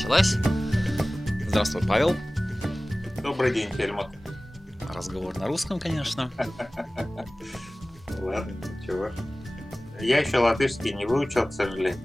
началась. Здравствуй, Павел. Добрый день, Хельмут. Разговор на русском, конечно. Ладно, ничего. Я еще латышский не выучил, к сожалению.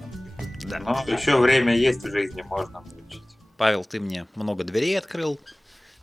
Да. Но еще время есть в жизни, можно выучить. Павел, ты мне много дверей открыл.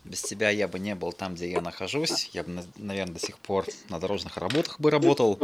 Без тебя я бы не был там, где я нахожусь. Я бы, наверное, до сих пор на дорожных работах бы работал.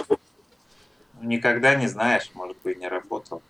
Никогда не знаешь, может быть, не работал.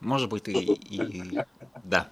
Может быть, и, и... да.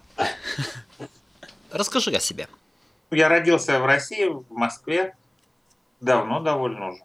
Расскажи о себе. Я родился в России, в Москве. Давно довольно уже.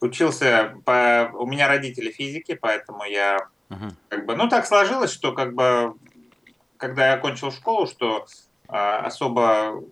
Учился по... У меня родители физики, поэтому я Мгм. как бы... Ну, так сложилось, что как бы... Когда я окончил школу, что а, особо...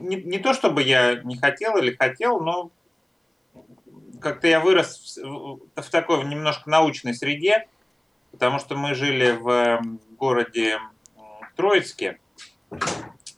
Не, не то, чтобы я не хотел или хотел, но как-то я вырос в, в такой немножко научной среде, потому что мы жили в городе Троицке.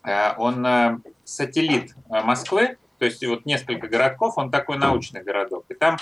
Э, Он э, сателлит э, Москвы, то есть вот несколько городков, он такой научный городок. И там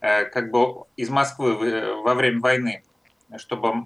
как бы из Москвы во время войны, чтобы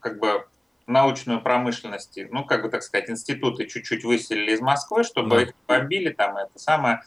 как бы научную промышленность, ну, как бы так сказать, институты чуть-чуть выселили из Москвы, чтобы Да. их бомбили там, это самое.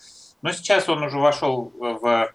Но сейчас он уже вошел в,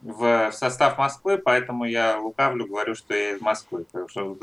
в состав Москвы, поэтому я лукавлю, говорю, что я из Москвы. что-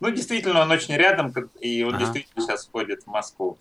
Ну, действительно, он очень рядом, и он Ага. действительно сейчас входит в Москву.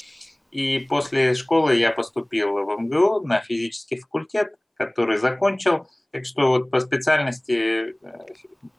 И после школы я поступил в МГУ на физический факультет, который закончил. Так что вот по специальности э,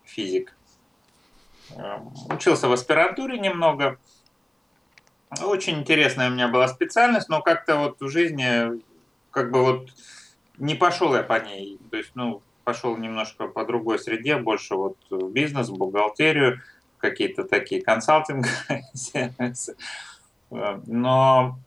физик. Э, Учился в аспирантуре немного. Очень интересная у меня была специальность, но как-то вот в жизни как бы вот не пошел я по ней. То есть, ну, пошел немножко по другой среде, больше вот в бизнес, в бухгалтерию, какие-то такие консалтинг сервисы. Но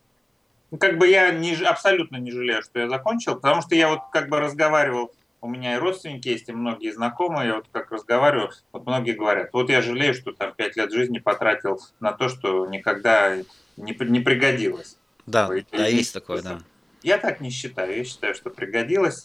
как бы я не, абсолютно не жалею, что я закончил, потому что я вот как бы разговаривал, у меня и родственники есть, и многие знакомые, я вот как разговариваю, вот многие говорят, вот я жалею, что там пять лет жизни потратил на то, что никогда не, не пригодилось. Да, Ой, да, и- есть такое, да. Я так не считаю. Я считаю, что пригодилось.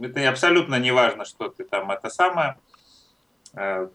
Это абсолютно не важно, что ты там это самое, э,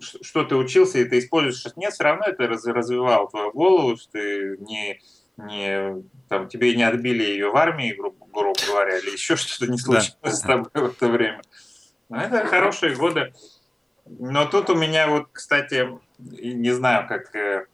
что ты учился и ты используешь. Нет, все равно это раз- развивало твою голову, что ты не, не там, тебе не отбили ее в армии, грубо, грубо говоря, или еще что-то не случилось с тобой в это время. Но это хорошие годы. Но тут у меня вот, кстати, не знаю, как, э,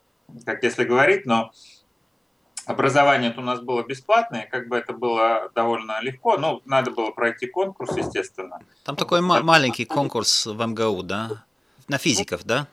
как если говорить, но образование у нас было бесплатное, как бы это было довольно легко, ну, надо было пройти конкурс, естественно. Там такой ма- маленький конкурс в МГУ, да? На физиков, да?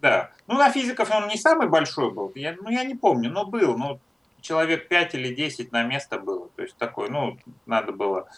Да. Ну, на физиков он не самый большой был, я, ну, я не помню, но был, ну, человек 5 или 10 на место было, то есть такой, ну, надо было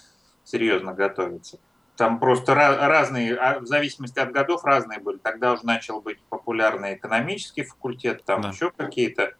серьезно готовиться. Там просто разные, а в зависимости от годов разные были. Тогда уже начал быть популярный экономический факультет, там Да. еще какие-то.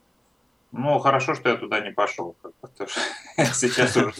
Ну, хорошо, что я туда не пошел. потому что Сейчас уже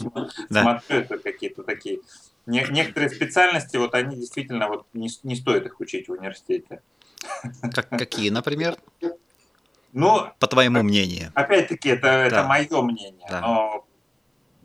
смотрю, это какие-то такие... не- Некоторые специальности, вот они действительно, вот не, не стоит их учить в университете. Как, какие, например, Ну, по твоему мнению? опять-таки, это, это Да. мое мнение. Да. Но,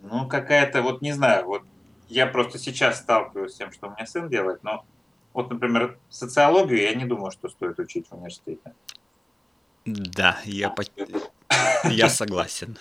ну, какая-то, вот не знаю, вот я просто сейчас сталкиваюсь с тем, что у меня сын делает, но вот, например, социологию я не думаю, что стоит учить в университете. Да, я, по- я согласен.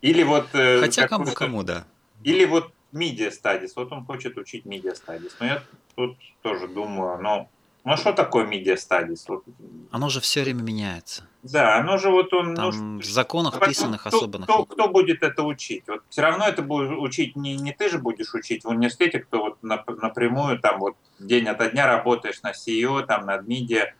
Или вот... э, Хотя кому, кому, да. Или вот media studies. Вот он хочет учить media studies. Но я тут тоже думаю, ну, ну что такое media studies? Вот, Оно же все время меняется. да, оно же вот он... ну, Там в законах Поэтому писанных кто, особенных. Кто, кто будет это учить? Вот все равно это будет учить не, не ты же будешь учить в университете, кто вот нап- напрямую там вот день ото дня работаешь на CEO, там над медиа,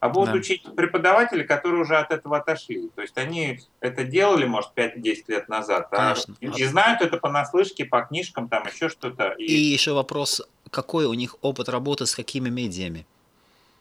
а будут Да. учить преподаватели, которые уже от этого отошли. То есть они это делали, может, 5-10 лет назад, а- Конечно. и, и знают это понаслышке, по книжкам, там еще что-то. И еще вопрос, какой у них опыт работы с какими медиами?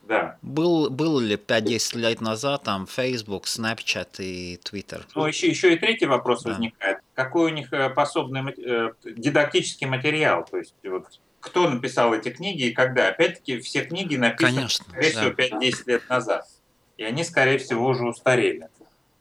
Да. Был, был ли 5-10 лет назад там Facebook, Snapchat и Twitter? Ну, еще, еще и третий вопрос Да. возникает. Какой у них э, пособный э, дидактический материал? То есть вот кто написал эти книги и когда? Опять-таки все книги написаны, Конечно, скорее всего, да. 5-10 лет назад. И они, скорее всего, уже устарели.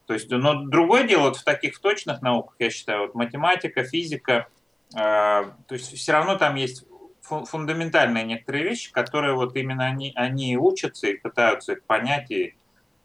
То есть, но другое дело, вот в таких точных науках, я считаю, вот математика, физика, э, то есть все равно там есть фундаментальные некоторые вещи, которые вот именно они, они учатся и пытаются их понять, и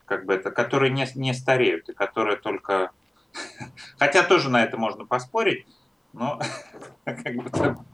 как бы это, которые не, не стареют, и которые только... Хотя тоже на это можно поспорить, но как бы там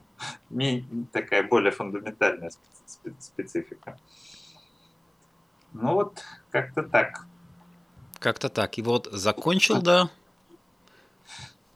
такая более фундаментальная специфика. Ну вот, как-то так. Как-то так. И вот закончил, да?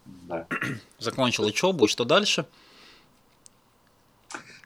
Да. Закончил учебу, что дальше?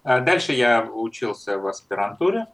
А дальше я учился в аспирантуре.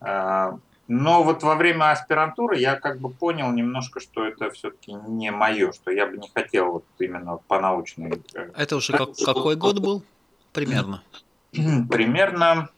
А, но вот во время аспирантуры я как бы понял немножко, что это все-таки не мое, что я бы не хотел вот именно по научной. Э, это уже как, какой год был примерно? Примерно.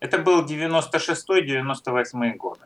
Это был 96-98 годы.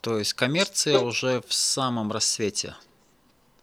То есть коммерция уже в самом рассвете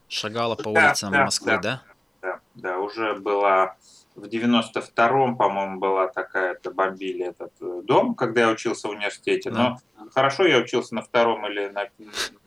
шагала по улицам да, Москвы, да? Да, да, да, уже была в 92-м, по-моему, была такая-то, бомбили этот э, дом, когда я учился в университете. Да. Но хорошо я учился на втором или на,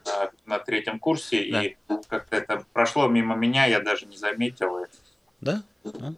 на, на третьем курсе, да. и как-то это прошло мимо меня, я даже не заметил. И... Да?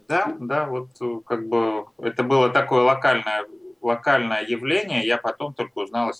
Да, да, вот э, как бы это было такое локальное локальное явление, я потом только узнал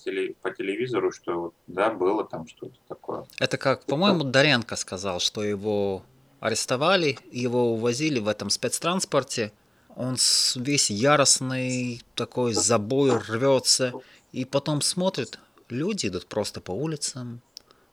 по телевизору, что да, было там что-то такое. Это как, по-моему, Даренко сказал, что его арестовали, его увозили в этом спецтранспорте. Он весь яростный, такой забой рвется. И потом смотрит, люди идут просто по улицам,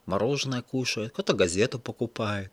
мороженое кушают, кто-то газету покупает.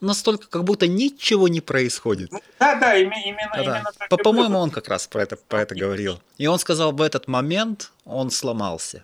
Настолько, как будто ничего не происходит. Ну, да, да, именно, да, именно так. По- по-моему, он как раз про это, про это говорил. И он сказал, в этот момент он сломался.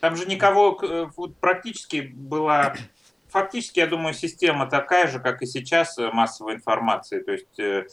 Там же никого э, вот, практически была фактически, я думаю, система такая же, как и сейчас э, массовой информации, то есть э,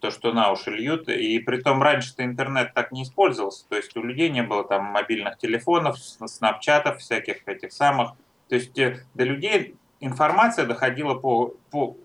то, что на уши льют. И при том раньше-то интернет так не использовался, то есть у людей не было там мобильных телефонов, снапчатов, всяких этих самых. То есть э, до людей информация доходила по, по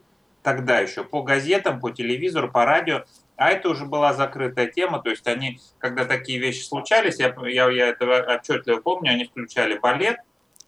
тогда еще по газетам, по телевизору, по радио, а это уже была закрытая тема, то есть они, когда такие вещи случались, я, я, я это отчетливо помню, они включали балет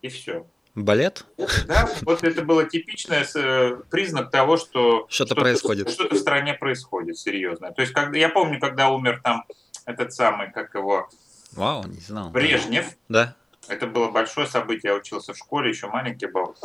и все. Балет? Да, вот это было типичный э, признак того, что что-то, что происходит. Что-то в стране происходит серьезно. То есть, когда, я помню, когда умер там этот самый, как его... Вау, не знал. Брежнев. Да. Это было большое событие. Я учился в школе, еще маленький был.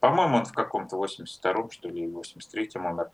По-моему, он в каком-то 82-м, что ли, 83-м умер.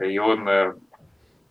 И он э,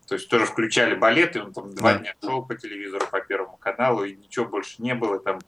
то есть тоже включали балет, и он там два да. дня шел по телевизору, по Первому каналу, и ничего больше не было. Там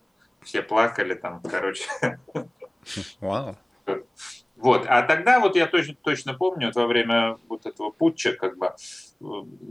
все плакали там, короче. Вау. Вот, а тогда вот я точно, точно помню, вот во время вот этого путча как бы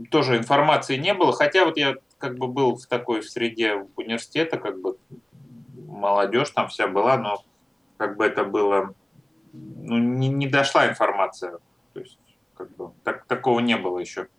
тоже информации не было, хотя вот я как бы был в такой в среде университета, как бы молодежь там вся была, но как бы это было, ну, не, не дошла информация, то есть как бы так, такого не было еще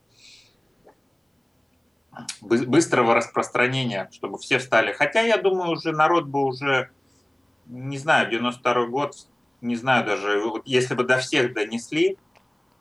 быстрого распространения, чтобы все встали. Хотя, я думаю, уже народ бы уже, не знаю, 92 год, не знаю даже, вот если бы до всех донесли,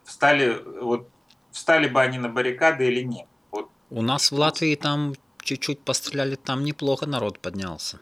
встали, вот, встали бы они на баррикады или нет. Вот. У нас в Латвии там чуть-чуть постреляли, там неплохо народ поднялся.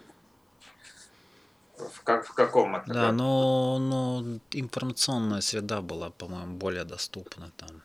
В, как, в каком это? Да, но, но информационная среда была, по-моему, более доступна там.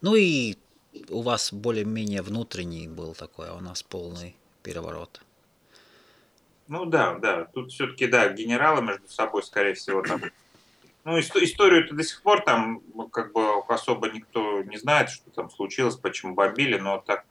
Ну и у вас более-менее внутренний был такой, а у нас полный переворот. Ну да, да. Тут все-таки, да, генералы между собой, скорее всего, там. Ну, историю-то до сих пор там ну, как бы особо никто не знает, что там случилось, почему бомбили, но так,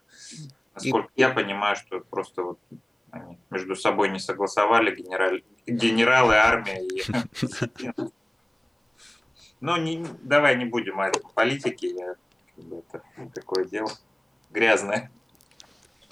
насколько И... я понимаю, что просто вот они между собой не согласовали, генераль... генералы, армия и... Ну, не, давай не будем о политике, я это такое дело грязное.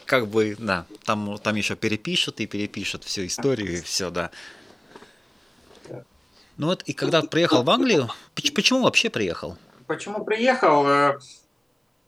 Как бы, да, там, там еще перепишут и перепишут всю историю и все, да. Ну вот, и когда приехал в Англию, почему вообще приехал? Почему приехал? Э,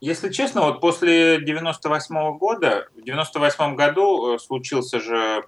если честно, вот после 98 -го года, в 98 году э, случился же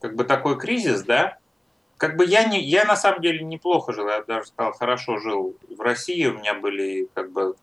как бы такой кризис, да, как бы я не, я на самом деле неплохо жил, я даже сказал, хорошо жил в России, у меня были как бы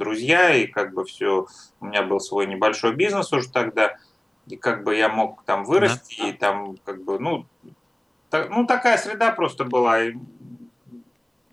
друзья, и как бы все, у меня был свой небольшой бизнес уже тогда, и как бы я мог там вырасти, да. и там как бы, ну, так, ну такая среда просто была, и,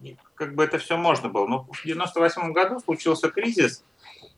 и как бы это все можно было. Но в 98 году случился кризис,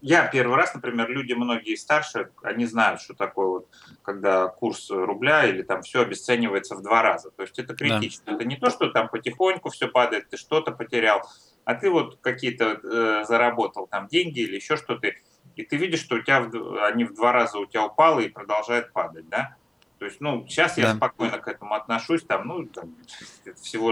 я первый раз, например, люди многие старше, они знают, что такое вот, когда курс рубля или там все обесценивается в два раза. То есть это критично. Да. Это не то, что там потихоньку все падает, ты что-то потерял, а ты вот какие-то э, заработал там деньги или еще что-то, и ты видишь, что у тебя в, они в два раза у тебя упало и продолжают падать, да? То есть, ну, сейчас да. я спокойно к этому отношусь, там, ну, там, всего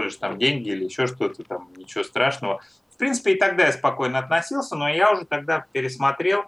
лишь там деньги или еще что-то, там, ничего страшного. В принципе, и тогда я спокойно относился, но я уже тогда пересмотрел,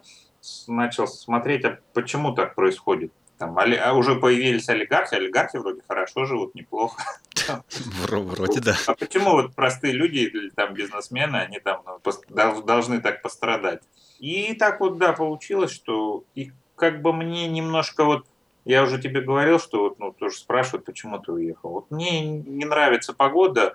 начал смотреть, а почему так происходит. Там а уже появились олигархи, олигархи вроде хорошо живут, неплохо. Вроде да. А почему вот простые люди или там бизнесмены, они там ну, должны так пострадать? И так вот, да, получилось, что и как бы мне немножко вот я уже тебе говорил, что вот, ну, тоже спрашивают, почему ты уехал. Вот мне не нравится погода,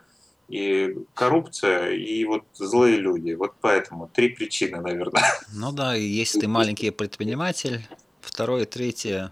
и коррупция, и вот злые люди. Вот поэтому три причины, наверное. Ну да, и если ты маленький предприниматель, второе, третье,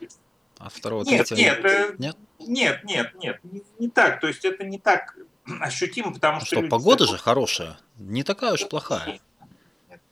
а второго, нет, третьего... Нет, э, нет, нет, нет, нет, не, не так. То есть это не так ощутимо, потому ну, что... Что, погода же хорошая, не такая уж плохая.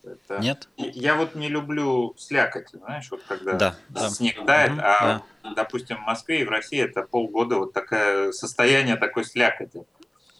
Это... Нет? Я вот не люблю слякоть, знаешь, вот когда да, да. снег тает, угу, а, да. допустим, в Москве и в России это полгода вот такое состояние такой слякоти.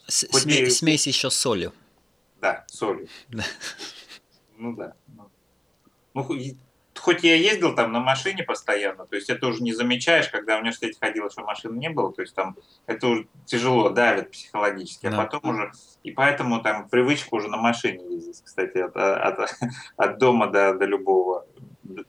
С Сме- и... Смесь еще с солью. Да, солью. Да. Ну да. Ну, ну хоть я ездил там на машине постоянно, то есть это уже не замечаешь, когда в университете ходил, что машины не было, то есть там это уже тяжело, давит психологически, а да. а потом уже, и поэтому там привычка уже на машине ездить, кстати, от, от, от дома до, до любого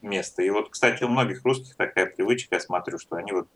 места. И вот, кстати, у многих русских такая привычка, я смотрю, что они вот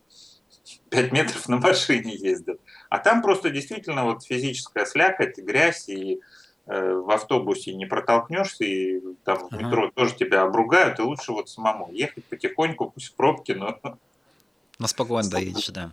5 метров на машине ездят. А там просто действительно вот физическая слякоть, грязь и в автобусе не протолкнешься, и там в метро тоже тебя обругают, и лучше вот самому ехать потихоньку, пусть в пробке, но... На спокойно доедешь, да.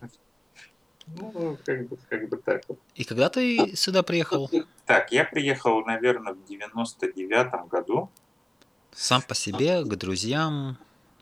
Ну, как бы, как бы так вот. И когда ты сюда приехал? Так, я приехал, наверное, в 99-м году. Сам по себе, к друзьям,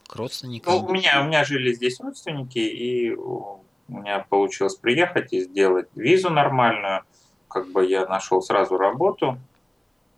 к родственникам? Ну, у меня, у меня жили здесь родственники, и у меня получилось приехать и сделать визу нормальную как бы я нашел сразу работу.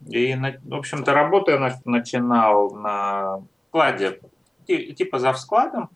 И, в общем-то, работу я начинал на складе, типа за складом.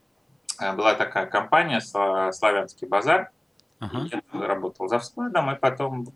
Э, была такая компания «Славянский базар». Uh-huh. Я работал за складом, и потом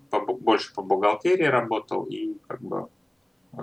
больше по бухгалтерии работал, и как бы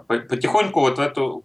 потихоньку вот в эту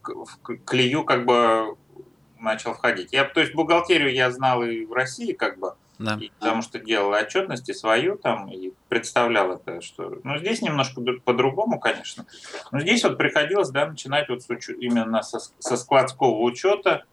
клею как бы начал входить. Я, то есть бухгалтерию я знал и в России, как бы, да. И потому что делал отчетности свою там и представлял это, что... Ну, здесь немножко по-другому, конечно. Но здесь вот приходилось, да, начинать вот с уч... именно со, со складского учета,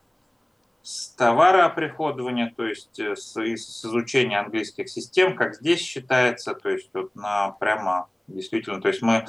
с товарооприходования, то есть э, с, с изучения английских систем, как здесь считается, то есть вот на прямо действительно, то есть мы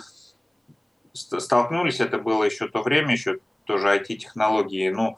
столкнулись, это было еще то время, еще тоже IT-технологии, ну,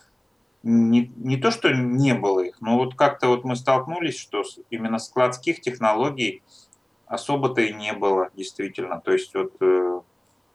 не, не то, что не было их, но вот как-то вот мы столкнулись, что именно складских технологий особо-то и не было, действительно. То есть вот э,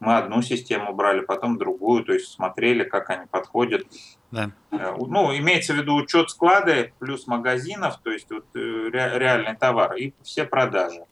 мы одну систему брали, потом другую, то есть смотрели, как они подходят. Да. Э, ну, имеется в виду учет склада плюс магазинов, то есть вот э, ре, реальный товар и все продажи.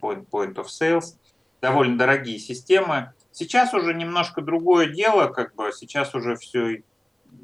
Point, point of sales. Довольно дорогие системы. Сейчас уже немножко другое дело, как бы сейчас уже все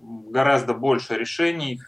гораздо больше решений,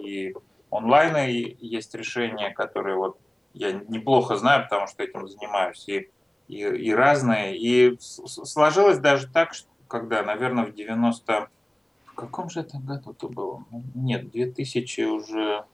и онлайн есть решения, которые вот я неплохо знаю, потому что этим занимаюсь, и, и, и разные. И сложилось даже так, что когда, наверное, в 90... В каком же это году это было? Нет, 2000 уже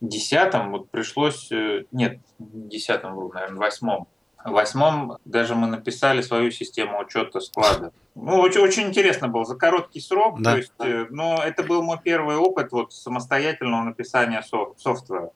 десятом вот пришлось... Э, нет, не десятом наверное, восьмом восьмом даже мы написали свою систему учета склада. Ну, очень, очень интересно было, за короткий срок. Да. То есть, но это был мой первый опыт вот, самостоятельного написания софт, софтвера.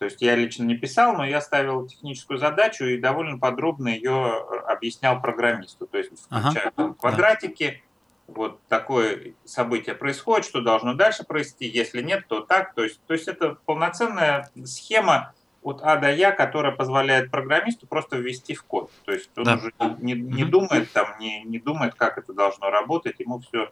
То есть я лично не писал, но я ставил техническую задачу и довольно подробно ее э, объяснял программисту. То есть включая ага. там, квадратики, да. вот такое событие происходит, что должно дальше произойти, если нет, то так. То есть, то есть это полноценная схема, от А до Я, которая позволяет программисту просто ввести в код. То есть он да. уже не, не думает там, не, не думает, как это должно работать, ему все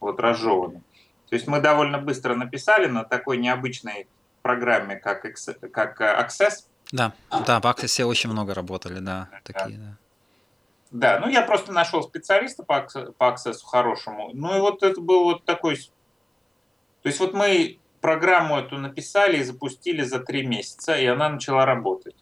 вот разжевано. То есть мы довольно быстро написали на такой необычной программе, как, как Access. Да, да, в Access очень много работали, да, да. такие, да. Да, ну я просто нашел специалиста по, по аксессу хорошему. Ну и вот это был вот такой... То есть вот мы программу эту написали и запустили за три месяца, и она начала работать.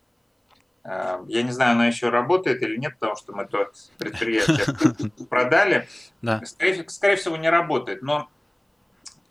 Э, я не знаю, она еще работает или нет, потому что мы то предприятие продали. Да. Скорее, скорее всего, не работает. Но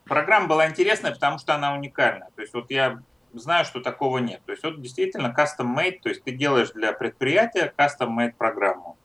программа была интересная, потому что она уникальная. То есть вот я знаю, что такого нет. То есть вот действительно custom-made, то есть ты делаешь для предприятия custom-made программу.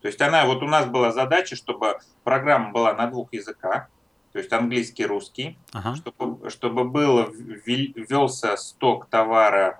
То есть она, вот у нас была задача, чтобы программа была на двух языках, то есть английский, русский, ага. чтобы, чтобы было, велся сток товара,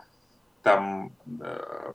там, э,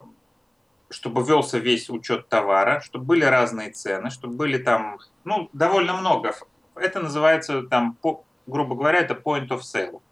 чтобы велся весь учет товара, чтобы были разные цены, чтобы были там, ну, довольно много. Это называется там, по, грубо говоря, это point of sale,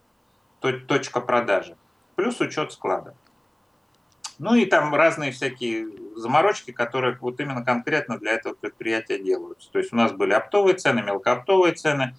точка продажи, плюс учет склада. Ну и там разные всякие заморочки, которые вот именно конкретно для этого предприятия делаются. То есть у нас были оптовые цены, мелкооптовые цены,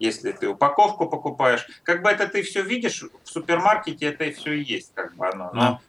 если ты упаковку покупаешь. Как бы это ты все видишь, в супермаркете это и все есть, как бы оно. Но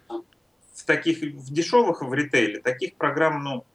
в таких, в дешевых, в ритейле, таких программ, ну,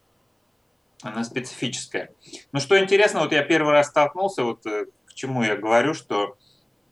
она специфическая. Но что интересно, вот я первый раз столкнулся, вот э, к чему я говорю, что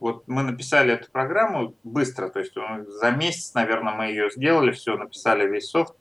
вот мы написали эту программу быстро, то есть э, за месяц, наверное, мы ее сделали, все, написали весь софт,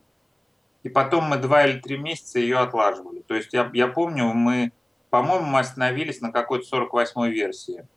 и потом мы два или три месяца ее отлаживали. То есть я, я помню, мы по-моему, мы остановились на какой-то 48-й версии.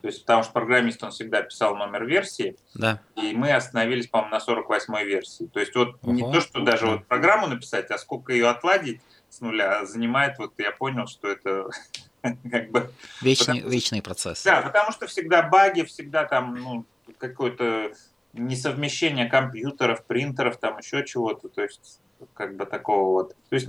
То есть, потому что программист, он всегда писал номер версии, да. и мы остановились, по-моему, на 48-й версии. То есть, вот Ого. не то, что даже вот программу написать, а сколько ее отладить с нуля занимает, вот я понял, что это как бы... Вечный, потому, вечный процесс. Да, потому что всегда баги, всегда там ну, какое-то несовмещение компьютеров, принтеров, там еще чего-то. То есть как бы такого вот. То есть,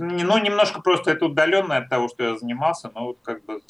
ну, немножко просто это удаленно от того, что я занимался, но вот как бы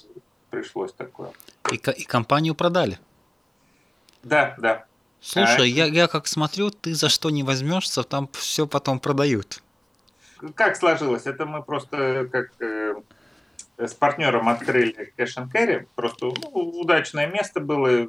пришлось такое. И, и компанию продали? Да, да. Слушай, а я, я как смотрю, ты за что не возьмешься, там все потом продают. Как сложилось? Это мы просто как э, с партнером открыли Cash and Carry. Просто ну, удачное место было,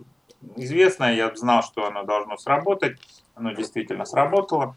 известное. Я знал, что оно должно сработать. Оно действительно сработало.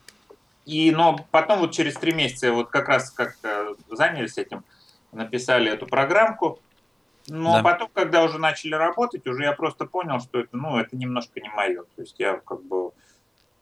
И, но потом вот через три месяца вот как раз как занялись этим, написали эту программку. Но да. потом, когда уже начали работать, уже я просто понял, что это, ну, это немножко не мое. То есть я как бы,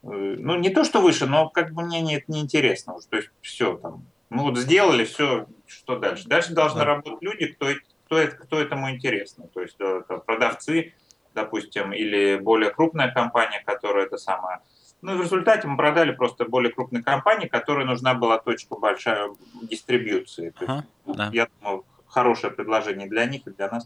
э, ну, не то, что выше, но как бы мне не, это не интересно уже. То есть все там, ну вот сделали, все, что дальше? Дальше должны да. работать люди, кто, кто, кто этому интересно. То есть это продавцы, допустим, или более крупная компания, которая это самое ну и в результате мы продали просто более крупной компании, которой нужна была точка большая дистрибьюции. Ага, да. Я думаю, хорошее предложение для них и для нас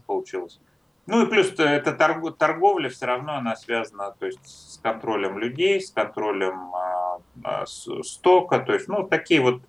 получилось. Ну и плюс эта торговля все равно она связана то есть, с контролем людей, с контролем а, а, стока, то есть ну такие вот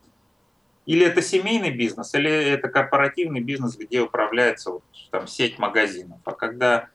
или это семейный бизнес, или это корпоративный бизнес, где управляется вот, там сеть магазинов. А когда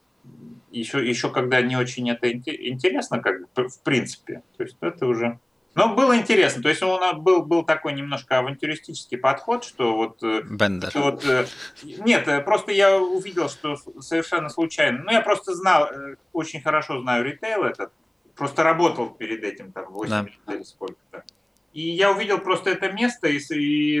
еще, еще когда не очень это интересно, как бы, в принципе. То есть это уже... Но было интересно. То есть он был, был такой немножко авантюристический подход, что вот... Э, Бендер. Что вот, э, нет, э, просто я увидел, что совершенно случайно. Ну, я просто знал, очень хорошо знаю ритейл этот. Просто работал перед этим там 8 да. лет или сколько-то. И я увидел просто это место и, и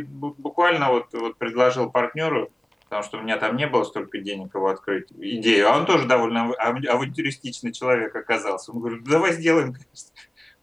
буквально вот, вот предложил партнеру, потому что у меня там не было столько денег его открыть, идею. А он тоже довольно авантюристичный человек оказался. Он говорит, давай сделаем,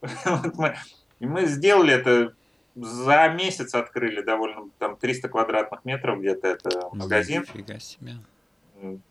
конечно. И мы сделали это за месяц открыли довольно там 300 квадратных метров где-то это магазин. Нифига себе.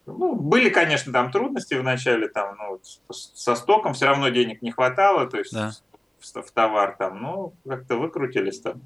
Ну, были, конечно, там трудности в начале, там, ну, со стоком все равно денег не хватало, то есть да. в, в товар там, ну, как-то выкрутились там.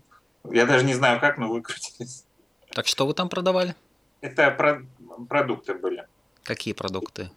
Я даже не знаю как, но выкрутились. Так что вы там продавали? Это про продукты были. Какие продукты?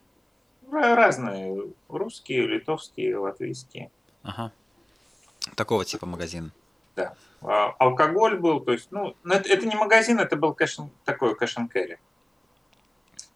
Разные. Русские, литовские, латвийские. Ага. Такого типа магазин. Да. А, алкоголь был, то есть, ну, это, это не магазин, это был кэш, такой кэш carry.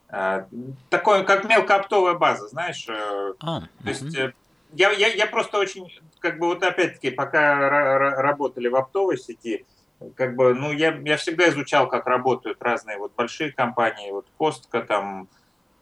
А, такое, как мелкооптовая база, знаешь. Э, а, то угу. есть, э, я, я, я просто очень, как бы вот опять-таки, пока работали в оптовой сети, как бы, ну, я, я всегда изучал, как работают разные вот большие компании, вот Костка там,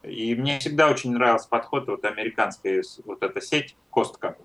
и мне всегда очень нравился подход вот американской вот эта сеть Костка.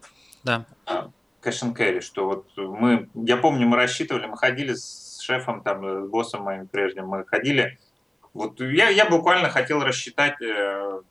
Да. Cash and Carry, что вот мы, я помню, мы рассчитывали, мы ходили с шефом, там, с боссом моим прежним мы ходили. Вот я, я буквально хотел рассчитать, э,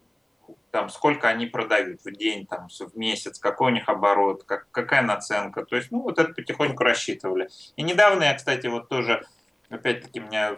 там, сколько они продают в день, там, в месяц, какой у них оборот, как, какая наценка. То есть, ну, вот это потихоньку рассчитывали. И недавно я, кстати, вот тоже, опять-таки, меня,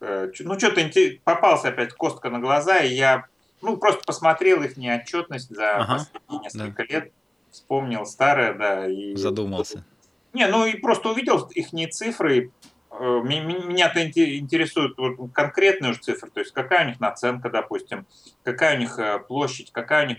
э, ну, что-то попался опять костка на глаза, и я, ну, просто посмотрел их неотчетность за ага, последние несколько да. лет, вспомнил старое, да. И... Задумался. Не, ну и просто увидел их не цифры, меня-то интересуют конкретные уже цифры, то есть какая у них наценка, допустим, какая у них э, площадь, какая у них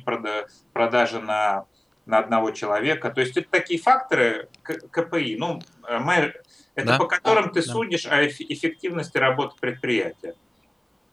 продажа на, на одного человека. То есть это такие факторы КПИ, ну, э, мы, это да? по которым ты да. судишь о эффективности работы предприятия.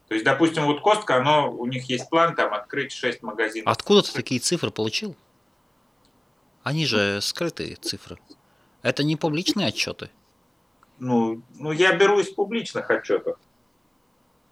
То есть, допустим, вот Костка, оно, у них есть план там открыть 6 магазинов. Откуда ты такие цифры получил? Они же скрытые цифры. Это не публичные отчеты ну, ну, я беру из публичных отчетов.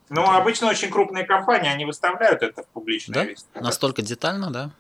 Ну, обычно очень крупные компании, они выставляют это в публичные да? Листы. Настолько детально, да?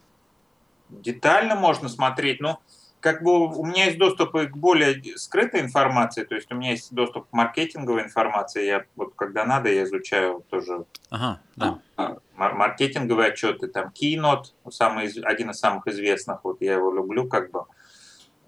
Детально можно смотреть, но как бы у меня есть доступ к более скрытой информации, то есть у меня есть доступ к маркетинговой информации, я вот когда надо, я изучаю тоже ага, да. А, маркетинговые отчеты, там Keynote, самый, один из самых известных, вот я его люблю как бы,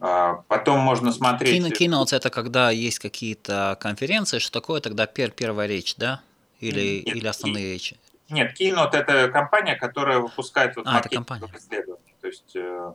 потом можно смотреть... Кино, keynotes это когда есть какие-то конференции, что такое тогда пер, первая речь, да? Или, нет, или основные и, речи? Нет, Keynote это компания, которая выпускает вот а, это компания. исследования. То есть... Э,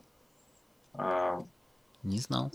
э, Не знал.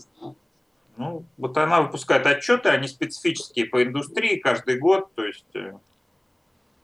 Ну, вот она выпускает отчеты, они специфические по индустрии каждый год, то есть... Э,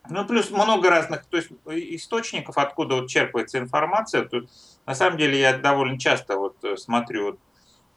ну, плюс много разных то есть, источников, откуда вот черпается информация. Тут, на самом деле я довольно часто вот э, смотрю вот, Э,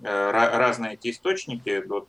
разные эти источники, вот,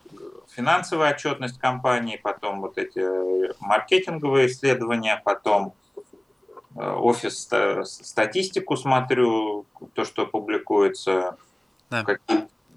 финансовая отчетность компании, потом вот эти э, маркетинговые исследования, потом э, офис статистику смотрю, то, что публикуется. Да.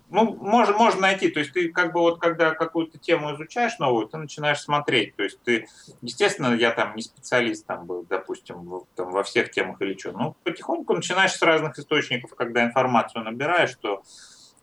Ну, можно, можно найти. То есть ты как бы вот когда какую-то тему изучаешь новую, ты начинаешь смотреть. То есть ты, естественно, я там не специалист там был, допустим, там, во всех темах или что. Ну, потихоньку начинаешь с разных источников, когда информацию набираешь, что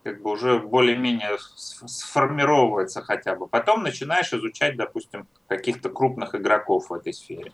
как бы уже более-менее сформировывается хотя бы. Потом начинаешь изучать, допустим, каких-то крупных игроков в этой сфере.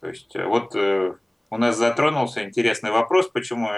То есть э, вот э, у нас затронулся интересный вопрос, почему,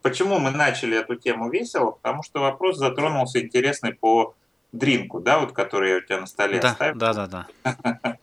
почему мы начали эту тему весело, потому что вопрос затронулся интересный по дринку, да, вот который я у тебя на столе да, оставил. Да, да, да.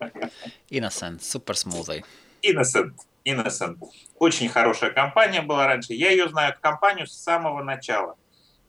Innocent, супер смузой. Innocent, Innocent. Очень хорошая компания была раньше. Я ее знаю, эту компанию с самого начала.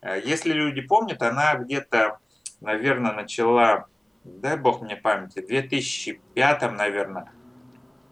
Э, если люди помнят, она где-то, наверное, начала, дай бог мне памяти, в 2005, наверное,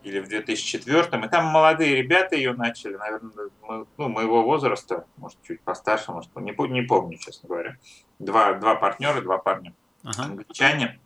или в 2004, и там молодые ребята ее начали, наверное, мы, ну, моего возраста, может, чуть постарше, может, не, не помню, честно говоря. Два, два партнера, два парня, ага. англичане,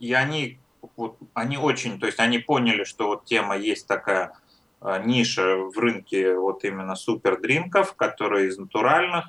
и они, вот, они очень, то есть они поняли, что вот тема есть такая э, ниша в рынке вот именно супердринков, которые из натуральных,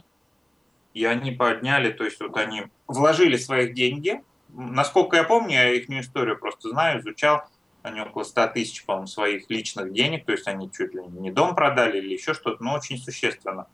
и они подняли, то есть вот они вложили своих деньги. Насколько я помню, я их историю просто знаю, изучал, они около 100 тысяч, по-моему, своих личных денег, то есть они чуть ли не дом продали или еще что-то, но очень существенно.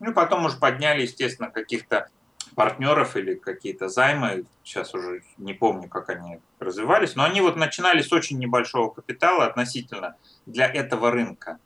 Ну и потом уже подняли, естественно, каких-то партнеров или какие-то займы, сейчас уже не помню, как они развивались, но они вот начинали с очень небольшого капитала относительно для этого рынка.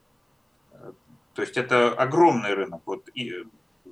То есть это огромный рынок. Вот и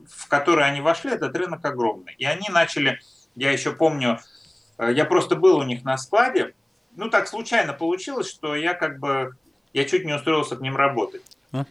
в который они вошли, этот рынок огромный. И они начали, я еще помню, э, я просто был у них на складе, ну так случайно получилось, что я как бы, я чуть не устроился к ним работать. А?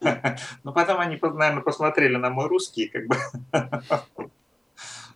Но потом они, наверное, посмотрели на мой русский, как бы,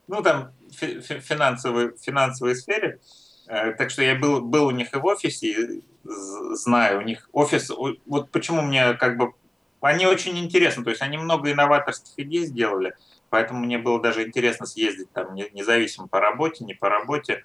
ну там финансовой, финансовой сфере. Э, так что я был, был у них и в офисе, знаю, у них офис, вот почему мне как бы они очень интересны, то есть они много инноваторских идей сделали, поэтому мне было даже интересно съездить там независимо по работе, не по работе.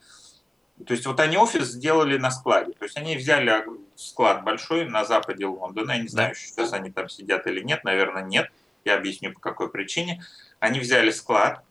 То есть вот они офис сделали на складе, то есть они взяли склад большой на западе Лондона, я не знаю, сейчас они там сидят или нет, наверное, нет, я объясню по какой причине. Они взяли склад,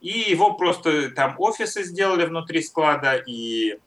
и его просто там офисы сделали внутри склада, и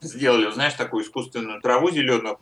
сделали, знаешь, такую искусственную траву зеленую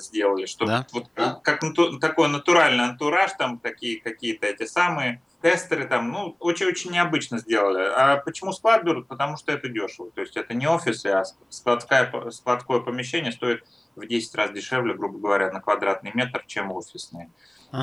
сделали, чтобы да? вот как такой натуральный антураж, там такие какие-то эти самые тестеры там, ну, очень-очень необычно сделали. А почему склад берут? Потому что это дешево. То есть это не офисы, а складское, складское помещение стоит в 10 раз дешевле, грубо говоря, на квадратный метр, чем офисные.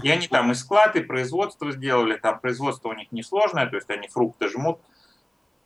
И они там и склад, и производство сделали. Там производство у них несложное, то есть они фрукты жмут.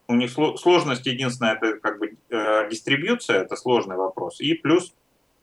У них сложность единственная, это как бы э, дистрибьюция, это сложный вопрос. И плюс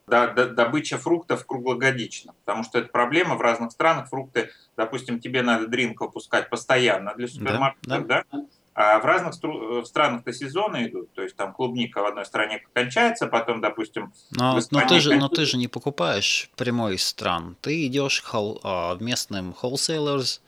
добыча фруктов круглогодично, потому что это проблема в разных странах. Фрукты, допустим, тебе надо дринк выпускать постоянно для супермаркетов, да? да? А в разных стру- странах-то сезоны идут, то есть там клубника в одной стране кончается, потом, допустим... Но, но, ты, же, но ты же не покупаешь прямой из стран, ты идешь хол- а, местным wholesalers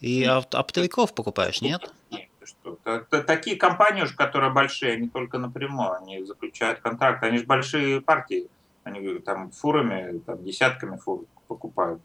и оптовиков покупаешь, нет? Нет, что? Такие компании уже, которые большие, они только напрямую, они заключают контракты, они же большие партии они там фурами, там десятками фур покупают.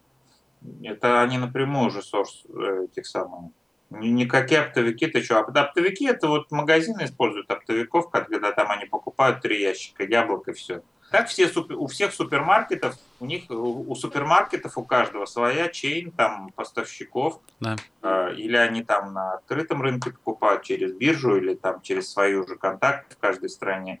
Это они напрямую уже сорс э, этих самых. Никакие оптовики, ты что? Оптовики это вот магазины используют оптовиков, когда там они покупают три ящика яблок и все. Так все, у всех супермаркетов, у них, у супермаркетов у каждого своя чейн там поставщиков. Да. Э, или они там на открытом рынке покупают через биржу или там через свою же контакт в каждой стране.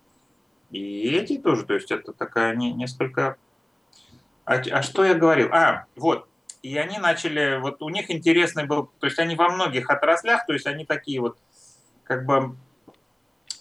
И эти тоже, то есть это такая не, несколько... А, а что я говорил? А, вот, и они начали, вот у них интересный был, то есть они во многих отраслях, то есть они такие вот, как бы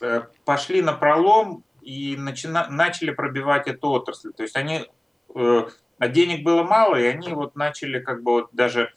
э, пошли на пролом и начина, начали пробивать эту отрасль. То есть они, э, а денег было мало, и они вот начали как бы вот даже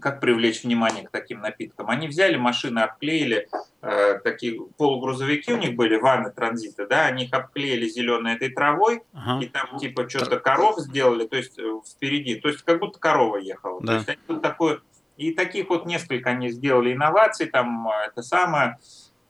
как привлечь внимание к таким напиткам? Они взяли машины, обклеили, э, такие полугрузовики у них были, ванны транзита, да, они их обклеили зеленой этой травой, ага. и там типа что-то коров сделали, то есть э, впереди, то есть как будто корова ехала. Да. То есть они вот такое, и таких вот несколько они сделали инноваций, там э, это самое,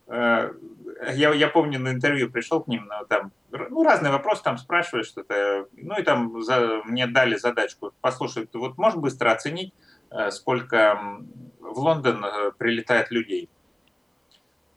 я, я помню, на интервью пришел к ним, но там, ну, разные вопросы там спрашивали что-то, ну, и там за, мне дали задачку, послушай, ты вот можешь быстро оценить, Э, сколько в Лондон э, прилетает людей.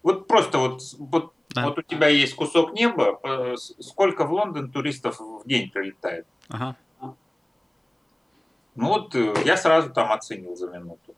Вот просто вот, вот, да. вот у тебя есть кусок неба, э, сколько в Лондон туристов в день прилетает? Ага. Ну вот я сразу там оценил за минуту.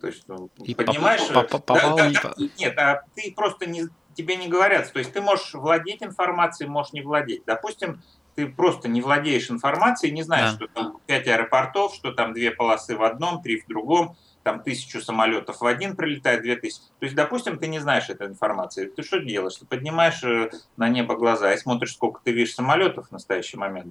То есть, ну, и понимаешь, по, по, да, да, да, нет, а ты просто не, тебе не говорят. То есть ты можешь владеть информацией, можешь не владеть. Допустим, ты просто не владеешь информацией, не знаешь, да. что там пять аэропортов, что там две полосы в одном, три в другом, там тысячу самолетов в один прилетает, две тысячи. То есть, допустим, ты не знаешь этой информации. Ты что делаешь? Ты поднимаешь э, на небо глаза и смотришь, сколько ты видишь самолетов в настоящий момент,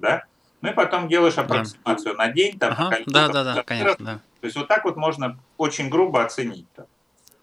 да? Ну и потом делаешь аппроксимацию да. на день, там, ага, да, да, да, конечно, да. То есть вот так вот можно очень грубо оценить. -то.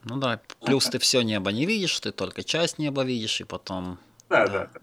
Ну да, плюс ты все небо не видишь, ты только часть неба видишь, и потом... Да, да, да.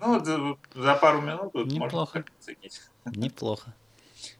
Ну, за, за пару минут Неплохо. можно оценить. Неплохо.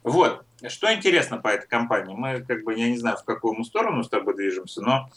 Вот. Что интересно по этой компании? Мы, как бы, я не знаю, в какую мы сторону с тобой движемся, но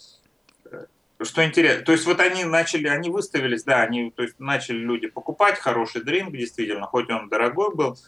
э, что интересно, то есть вот они начали, они выставились, да, они, то есть начали люди покупать хороший дринг, действительно, хоть он дорогой был,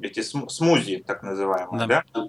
эти смузи, так называемые, да. да?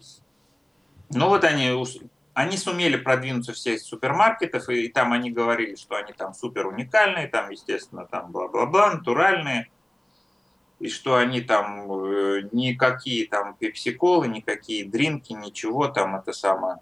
Ну вот они они сумели продвинуться все из супермаркетов, и, и там они говорили, что они там супер уникальные, там, естественно, там бла-бла-бла, натуральные, и что они там э, никакие там пепси-колы, никакие дринки, ничего там, это самое.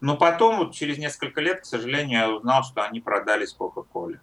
Но потом, вот через несколько лет, к сожалению, я узнал, что они продались Кока-Коле.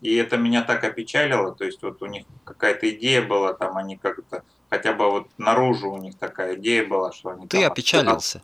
И это меня так опечалило, то есть вот у них какая-то идея была, там они как-то, хотя бы вот наружу у них такая идея была, что они... Ты там опечалился?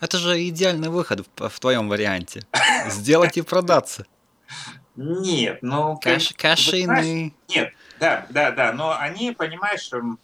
Это же идеальный выход в, в твоем варианте. Сделать и продаться. Нет, ну... Кэш, кэшины... Нет, да, да, да, но они, понимаешь, эм,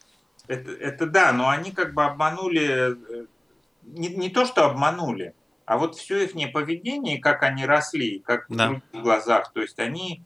это, это да, но они как бы обманули, э, не, не то, что обманули, а вот все их поведение, как они росли, как да. в глазах, то есть они,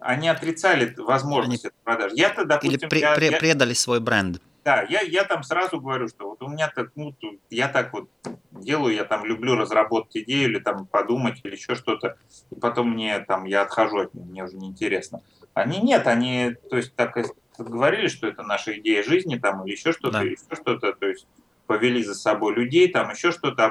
они отрицали возможность они... продаж. Я-то, допустим, Или при, я, при, я... предали свой бренд. Да, я, я там сразу говорю, что вот у меня так, ну, я так вот делаю, я там люблю разработать идею или там подумать или еще что-то, и потом мне там, я отхожу от них, мне уже неинтересно. Они нет, они, то есть так говорили, что это наша идея жизни там или еще что-то, да. или еще что-то, то есть повели за собой людей, там еще что-то, а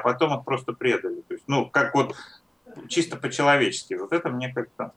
потом их просто предали. То есть, ну, как вот чисто по-человечески. Вот это мне как-то...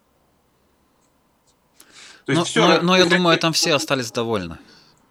То есть но, все, но, но я думаю, там все остались довольны.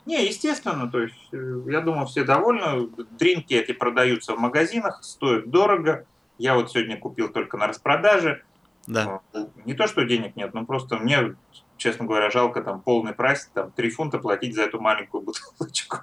Не, естественно, то есть, э, я думаю, все довольны. Дринки эти продаются в магазинах, стоят дорого. Я вот сегодня купил только на распродаже. Да. Не то, что денег нет, но просто мне, честно говоря, жалко там полный прайс, там 3 фунта платить за эту маленькую бутылочку.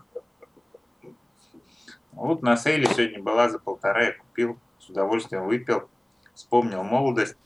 Вот на сейле сегодня была за полтора, я купил, с удовольствием выпил, вспомнил молодость.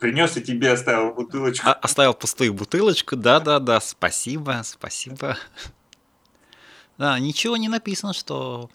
Принес и тебе оставил бутылочку. А, оставил пустую бутылочку, да-да-да, спасибо, спасибо. Да, ничего не написано, что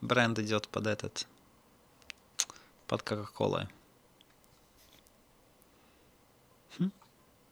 бренд идет под этот, под Кока-Колой. Хм?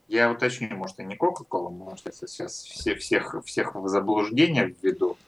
Я уточню, может, и не Кока-Кола, может, я сейчас все, всех, всех в заблуждение введу.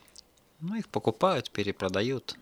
Ну, их покупают, перепродают.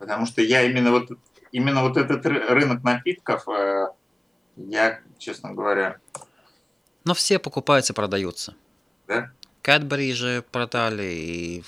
Потому что я именно вот, именно вот этот рынок напитков, э, я, честно говоря... Но все покупаются, продаются. Да? Кадбери же продали, и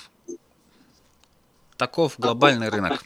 таков глобальный рынок.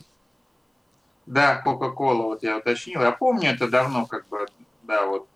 Да, Кока-Кола, вот я уточнил. Я помню это давно, как бы, да, вот.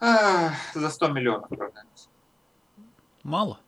А, за 100 миллионов продается. Мало.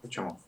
Почему?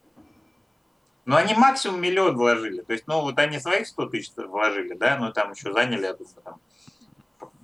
Ну, они максимум миллион вложили. То есть, ну, вот они своих 100 тысяч вложили, да, ну, там еще заняли, я думаю, там,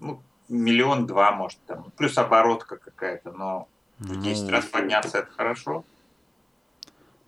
ну, миллион-два, может, там, плюс оборотка какая-то, но в 10 ну, раз подняться это хорошо.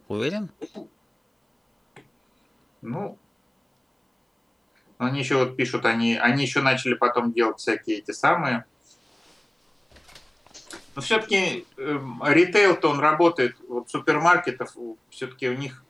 Уверен? Ну, они еще вот пишут, они, они еще начали потом делать всякие эти самые. Но все-таки э, ритейл-то он работает, вот супермаркетов, все-таки у них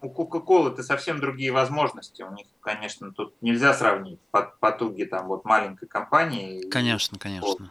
у Coca-Cola это совсем другие возможности. У них, конечно, тут нельзя сравнить потуги там вот маленькой компании. Конечно, конечно.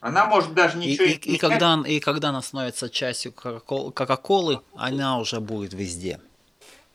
Она может даже ничего и, и, и когда и когда она становится частью Кока-Колы, она уже будет везде.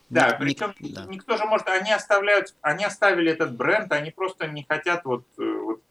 Да, Ник, причем да. никто же может, они оставляют, они оставили этот бренд, они просто не хотят вот, э, вот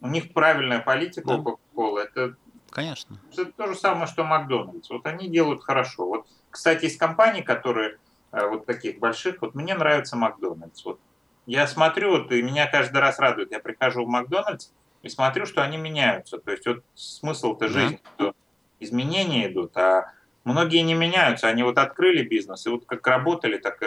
у них правильная политика да. у Coca-Cola. Это Конечно. Это то же самое, что Макдональдс. Вот они делают хорошо. Вот кстати, из компаний, которые э, вот таких больших, вот мне нравится Макдональдс. Вот я смотрю, вот, и меня каждый раз радует. Я прихожу в Макдональдс и смотрю, что они меняются. То есть вот смысл-то жизни, что изменения идут, а многие не меняются. Они вот открыли бизнес, и вот как работали, так и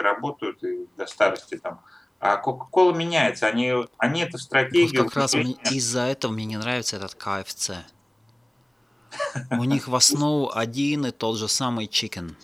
работают и до старости там. А Coca-Cola меняется, они, они это в стратегии. Вот как раз из-за этого мне не нравится этот КФЦ. У них в основу один и тот же самый чикен.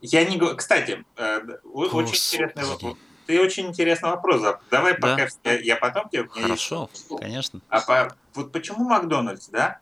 Я не говорю... Кстати, э, очень интересный вопрос. Ты очень интересный вопрос. Давай да. пока я, я потом тебе... Хорошо, есть... конечно. А по, вот почему Макдональдс, да?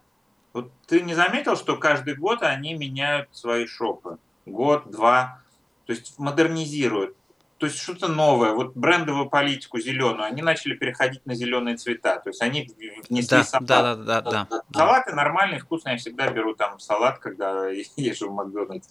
Вот ты не заметил, что каждый год они меняют свои шопы? Год, два. То есть модернизируют то есть что-то новое, вот брендовую политику зеленую, они начали переходить на зеленые цвета, то есть они внесли да, салат. Да, да, да, да. Салаты нормальные, вкусные, я всегда беру там салат, когда езжу в Макдональдс.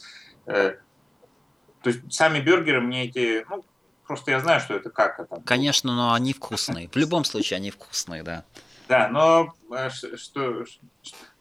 То есть сами бюргеры мне эти, ну, просто я знаю, что это как это. Конечно, но они вкусные. В любом случае они вкусные, да. Да, но э, что,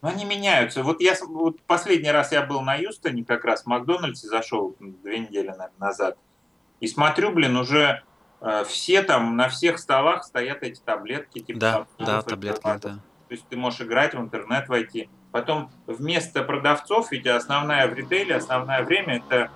но они меняются. Вот я вот последний раз я был на Юстоне, как раз в Макдональдсе зашел две недели наверное, назад. И смотрю, блин, уже э, все там, на всех столах стоят эти таблетки. Типа, да, да, таблетки, да. То есть ты можешь играть в интернет, войти. Потом вместо продавцов, ведь основная в ритейле, основное время это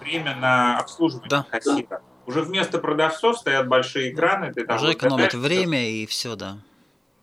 время на обслуживание да. кассира. Уже вместо продавцов стоят большие экраны. Ты там Уже экономят время и все, да.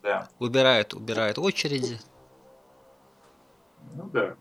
Да. Убирают, убирают очереди. Ну да.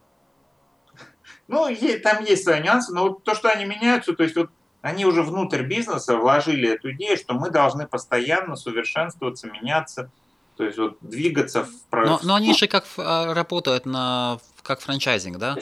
Ну, там есть свои нюансы, но вот то, что они меняются, то есть вот они уже внутрь бизнеса вложили эту идею, что мы должны постоянно совершенствоваться, меняться, то есть вот двигаться в... Но, но они же как а, работают на как франчайзинг, да?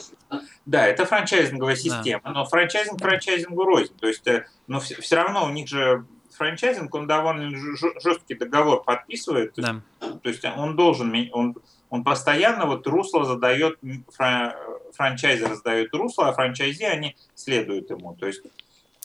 Да, это франчайзинговая система, да. но франчайзинг франчайзингу рознь. То есть, э, но все, все равно у них же франчайзинг, он довольно жесткий договор подписывает. То, да. есть, то есть он должен, он, он постоянно вот русло задает, франчайзер задает русло, а франчайзи, они следуют ему. То есть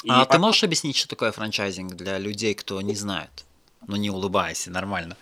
а потом... ты можешь объяснить, что такое франчайзинг для людей, кто не знает? Ну, не улыбайся, нормально.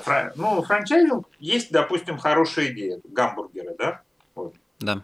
Фран... Ну, франчайзинг есть, допустим, хорошая идея. Гамбургеры, да? Вот. Да.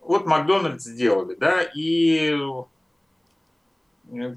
Вот Макдональдс сделали, да, и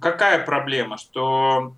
какая проблема, что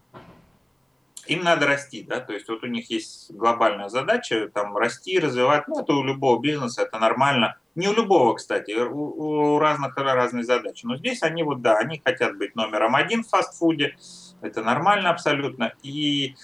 им надо расти, да, то есть вот у них есть глобальная задача, там, расти, развивать, ну, это у любого бизнеса, это нормально, не у любого, кстати, у, у разных разные задачи, но здесь они вот, да, они хотят быть номером один в фастфуде, это нормально абсолютно, и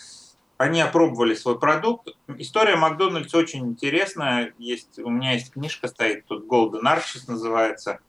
они опробовали свой продукт. История Макдональдс очень интересная, есть, у меня есть книжка стоит, тут Golden Arches называется,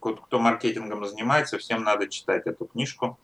кто маркетингом занимается, всем надо читать эту книжку.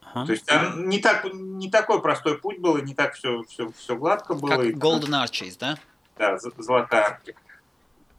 Ага. То есть там не, так, не такой простой путь был, и не так все, все, все гладко было. Как Golden Arches, да? Да, золотая арка.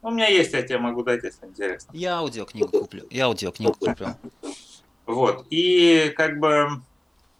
У меня есть, я тебе могу дать, если интересно. Я аудиокнигу куплю. Я аудиокнигу куплю. Вот. И как бы,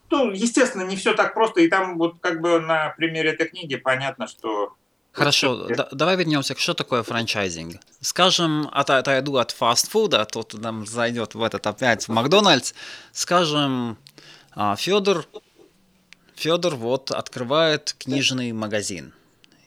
ну, естественно, не все так просто. И там вот как бы на примере этой книги понятно, что Хорошо, да, давай вернемся к что такое франчайзинг. Скажем, от, отойду от фастфуда, тут нам зайдет в этот опять в Макдональдс. Скажем, а Федор, Федор вот открывает книжный магазин.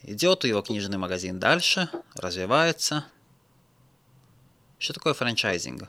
Идет его книжный магазин дальше, развивается. Что такое франчайзинг?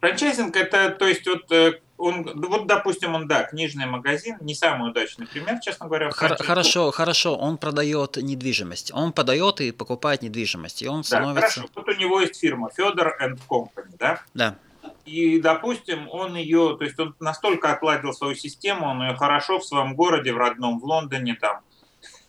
Франчайзинг это, то есть вот э, он, вот допустим, он да, книжный магазин, не самый удачный пример, честно говоря. Хорошо, хорошо, он продает недвижимость, он продает и покупает недвижимость, и он становится. Да, хорошо, вот у него есть фирма Федор and Company, да? Да. И, допустим, он ее, то есть он настолько отладил свою систему, он ее хорошо в своем городе, в родном, в Лондоне, там,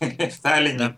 в Сталине,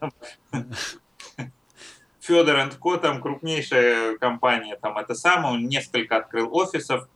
Федор Ко, там крупнейшая компания, там это самое, он несколько открыл офисов.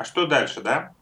А что дальше, да?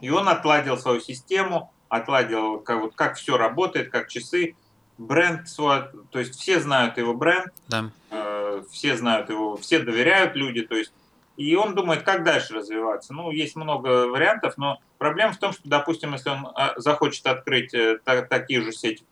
И он отладил свою систему, отладил, как, вот, как все работает, как часы, бренд свой, то есть все знают его бренд, да. э, все знают его, все доверяют люди, то есть и он думает, как дальше развиваться. Ну, есть много вариантов, но проблема в том, что, допустим, если он а, захочет открыть э, такие же сети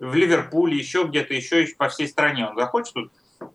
в Ливерпуле, еще где-то, еще по всей стране, он захочет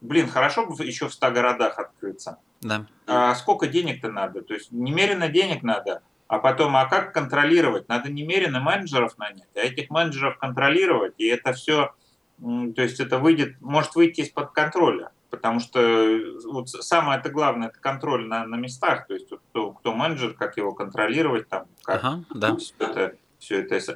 блин, хорошо бы еще в 100 городах открыться. Да. А сколько денег-то надо? То есть немерено денег надо, а потом, а как контролировать? Надо немерено менеджеров нанять, а этих менеджеров контролировать, и это все, то есть это выйдет, может выйти из-под контроля потому что вот самое это главное это контроль на, на местах, то есть кто, кто менеджер, как его контролировать, там, как ага, да. все это, все это.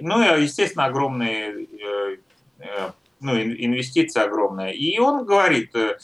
Ну и естественно огромные э, э, ну, инвестиции огромные. И он говорит, э,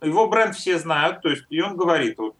его бренд все знают, то есть и он говорит, вот,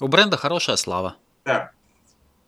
у бренда хорошая слава. Да.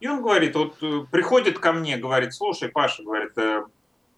И он говорит, вот приходит ко мне, говорит, слушай, Паша, говорит,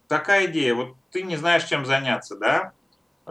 такая идея, вот ты не знаешь, чем заняться, да?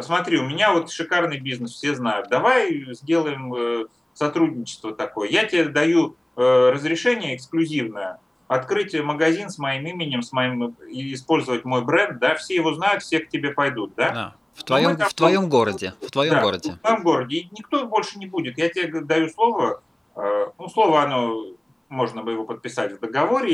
смотри, у меня вот шикарный бизнес, все знают, давай сделаем э, сотрудничество такое. Я тебе даю э, разрешение эксклюзивное, открыть магазин с моим именем, с моим использовать мой бренд, да, все его знают, все к тебе пойдут, да? да. В твоем, там, в твоем городе, в твоем да, городе. В твоем городе. И никто больше не будет. Я тебе даю слово, э, ну, слово оно можно бы его подписать в договоре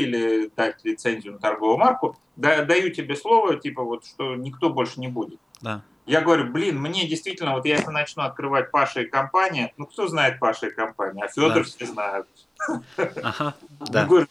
или дать лицензию на торговую марку. Да, даю тебе слово, типа вот, что никто больше не будет. Да. Я говорю, блин, мне действительно, вот я если начну открывать Паша и компания, ну кто знает Паша и компания, а Федор да. все знают. Ага, да. говорю,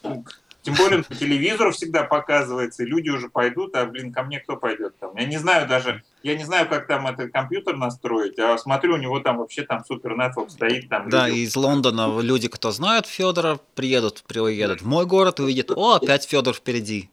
тем более по телевизору всегда показывается, и люди уже пойдут, а, блин, ко мне кто пойдет там? Я не знаю даже, я не знаю, как там этот компьютер настроить, а смотрю, у него там вообще там супер нетворк стоит. Там да, люди... из Лондона люди, кто знают Федора, приедут, приедут в мой город, увидят, о, опять Федор впереди.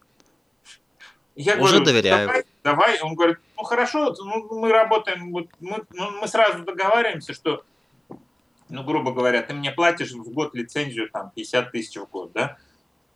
Я Уже говорю, доверяю. Давай, давай. Он говорит, ну хорошо, ну, мы работаем, вот, мы, ну, мы сразу договариваемся, что, ну, грубо говоря, ты мне платишь в год лицензию там 50 тысяч в год, да?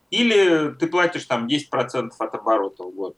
Или ты платишь там 10% от оборота в год.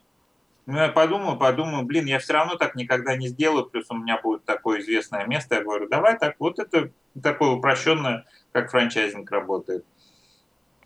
Ну, я подумаю, подумаю, блин, я все равно так никогда не сделаю, плюс у меня будет такое известное место. Я говорю, давай так, вот это такое упрощенное, как франчайзинг работает.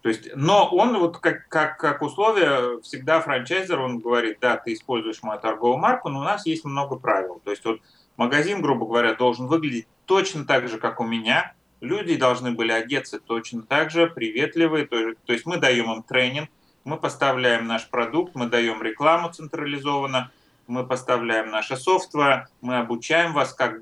То есть, но он вот как, как, как условие всегда франчайзер, он говорит, да, ты используешь мою торговую марку, но у нас есть много правил. То есть вот магазин, грубо говоря, должен выглядеть точно так же, как у меня. Люди должны были одеться точно так же, приветливые. То, то есть мы даем им тренинг, мы поставляем наш продукт, мы даем рекламу централизованно, мы поставляем наше софтвер, мы обучаем вас, как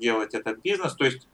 делать этот бизнес. То есть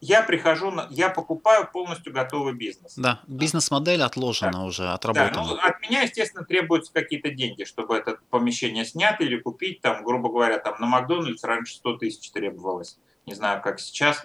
я прихожу, я покупаю полностью готовый бизнес. Да, бизнес-модель отложена да. уже, отработана. Да, ну, от меня, естественно, требуются какие-то деньги, чтобы это помещение снять или купить, там, грубо говоря, там на Макдональдс раньше 100 тысяч требовалось, не знаю, как сейчас.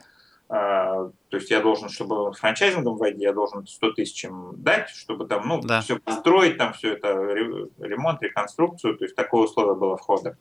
А, то есть я должен, чтобы франчайзингом войти, я должен 100 тысяч им дать, чтобы там, ну, да. все построить, там все это, ремонт, реконструкцию, то есть такое условие было входа.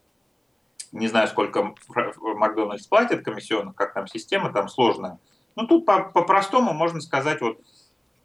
Не знаю, сколько Макдональдс платит комиссионных, как там система, там сложная. Ну, тут по-простому по можно сказать, вот,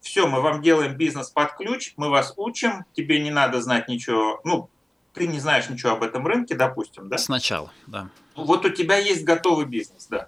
все, мы вам делаем бизнес под ключ, мы вас учим, тебе не надо знать ничего, ну, ты не знаешь ничего об этом рынке, допустим, да? Сначала, да. Вот у тебя есть готовый бизнес, да,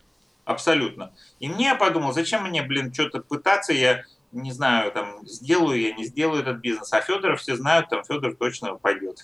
абсолютно. И мне я подумал, зачем мне, блин, что-то пытаться, я не знаю, там, сделаю я, не сделаю этот бизнес, а Федора все знают, там, Федор точно пойдет.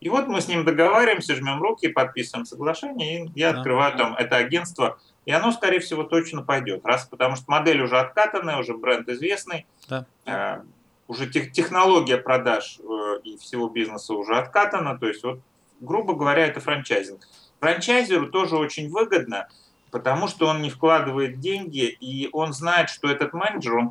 И вот мы с ним договариваемся, жмем руки, подписываем соглашение, и я да. открываю там это агентство, и оно, скорее всего, точно пойдет. Раз, потому что модель уже откатанная, уже бренд известный, да. э, уже тех, технология продаж э, и всего бизнеса уже откатана, то есть вот, грубо говоря, это франчайзинг. Франчайзеру тоже очень выгодно, потому что он не вкладывает деньги, и он знает, что этот менеджер, он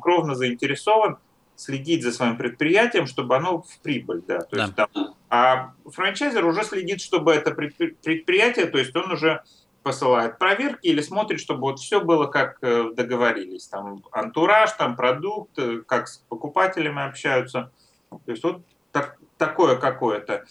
кровно заинтересован следить за своим предприятием, чтобы оно в прибыль. Да, то да. Есть, там, а франчайзер уже следит, чтобы это предприятие, то есть он уже посылает проверки или смотрит, чтобы вот все было как э, договорились. Там антураж, там продукт, э, как с покупателями общаются. То есть вот так, такое какое-то.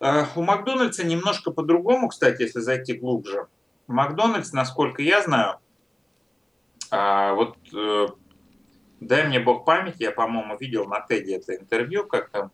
Э, у Макдональдса немножко по-другому, кстати, если зайти глубже. Макдональдс, насколько я знаю, а, вот дай мне бог памяти, я, по-моему, видел на Теди это интервью, как там,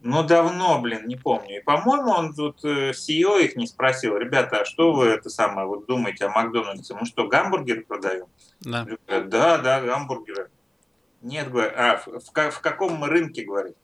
ну, давно, блин, не помню. И, по-моему, он тут э, CEO их не спросил, ребята, а что вы это самое вот думаете о Макдональдсе? Мы что, гамбургеры продаем? Да. Да, да, гамбургеры. Нет, говорю, а в, в, в каком мы рынке, говорит?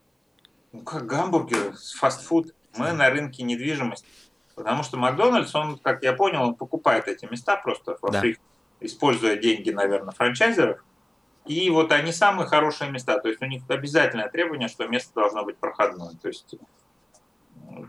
Ну, как гамбургеры, фастфуд. Мы на рынке недвижимости. Потому что Макдональдс, он, как я понял, он покупает эти места просто да. используя деньги, наверное, франчайзеров. И вот они самые хорошие места. То есть у них обязательное требование, что место должно быть проходное. То есть,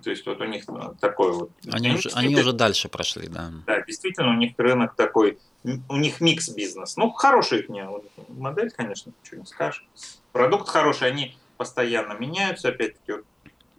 то есть вот у них такой вот. Они, уже, они уже дальше прошли, да. Да, действительно, у них рынок такой, у них микс бизнес. Ну, хорошая их не модель, конечно, ничего не скажешь. Продукт хороший, они постоянно меняются, опять-таки, вот,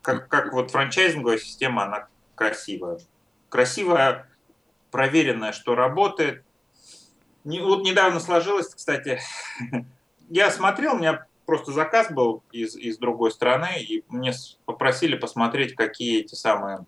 как, как вот франчайзинговая система, она красивая. Красивая, проверенная, что работает, не, вот недавно сложилось, кстати, я смотрел, у меня просто заказ был из, из другой страны, и мне попросили посмотреть, какие эти самые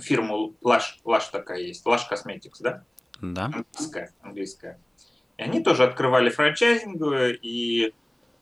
фирмы Лаш, Лаш такая есть, Лаш Cosmetics, да? Да. Английская, английская. И они тоже открывали франчайзинговые, и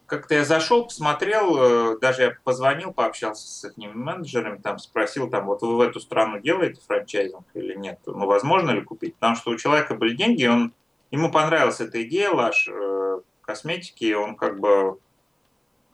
как-то я зашел, посмотрел, э, даже я позвонил, пообщался с их менеджерами, там спросил, там, вот вы в эту страну делаете франчайзинг или нет, ну, возможно ли купить, потому что у человека были деньги, он Ему понравилась эта идея, Лаш, э, косметики, он как бы,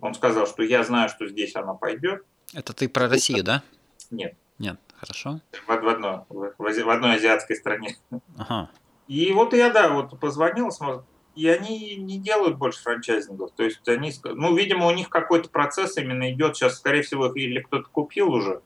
он сказал, что я знаю, что здесь она пойдет. Это ты про Россию, да? Нет. Нет, хорошо. В, в, одной, в, в одной азиатской стране. Ага. И вот я, да, вот позвонил, и они не делают больше франчайзингов. То есть они, ну, видимо, у них какой-то процесс именно идет. Сейчас, скорее всего, или кто-то купил уже,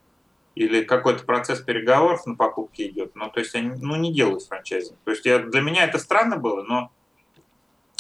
или какой-то процесс переговоров на покупке идет. Ну, то есть они ну, не делают франчайзинг. То есть я, для меня это странно было, но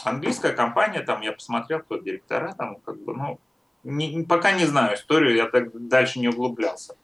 английская компания, там я посмотрел, кто директора, там как бы, ну, не, пока не знаю историю, я так дальше не углублялся.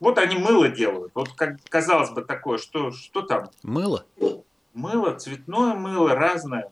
Вот они мыло делают. Вот как казалось бы такое, что, что там? Мыло? Мыло, цветное мыло, разное.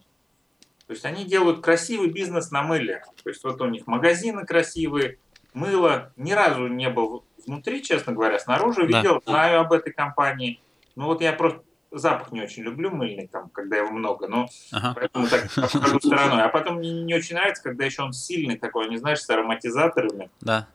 То есть они делают красивый бизнес на мыле. То есть вот у них магазины красивые, мыло. Ни разу не был внутри, честно говоря, снаружи да. видел, знаю об этой компании. Ну вот я просто запах не очень люблю мыльный, там, когда его много, но ага. поэтому так обхожу стороной. А потом мне не очень нравится, когда еще он сильный такой, не знаешь, с ароматизаторами. Да.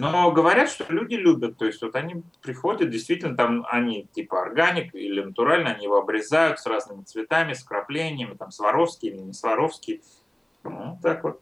Но говорят, что люди любят, то есть вот они приходят, действительно, там они типа органик или натурально, они его обрезают с разными цветами, с краплениями, там сваровские или не сваровские. Ну, так вот.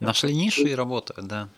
Нашли нишу и работают, да.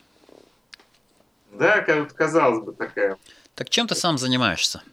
Да, как казалось бы, такая. Так чем ты сам занимаешься?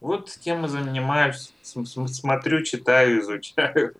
Вот тем и занимаюсь. Смотрю, читаю, изучаю.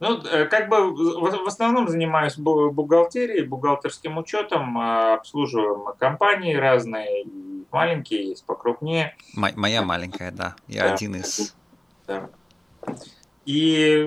Ну, э, как бы в основном занимаюсь бухгалтерией, бухгалтерским учетом, а, обслуживаем компании разные, маленькие есть, покрупнее. Моя маленькая, да. Я да. один из. Да. И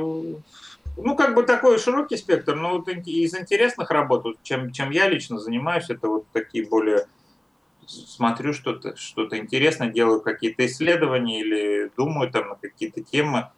ну, как бы такой широкий спектр, но вот из интересных работ, чем, чем я лично занимаюсь, это вот такие более смотрю что-то что интересное, делаю какие-то исследования или думаю там на какие-то темы.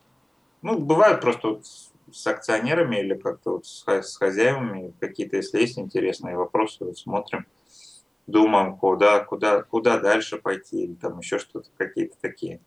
Ну, бывают просто вот с акционерами или как-то вот с, хозяевами какие-то, если есть интересные вопросы, вот смотрим, думаем, куда, куда, куда дальше пойти, или там еще что-то, какие-то такие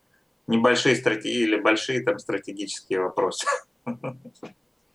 небольшие стратегии или большие там стратегические вопросы.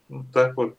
Ну, так вот.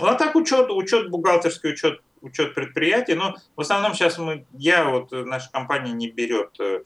Ну, а так учет, учет бухгалтерский учет, учет предприятий. Но в основном сейчас мы, я вот, наша компания не берет э,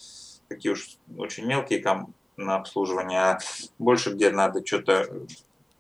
такие уж очень мелкие там на обслуживание, а больше где надо что-то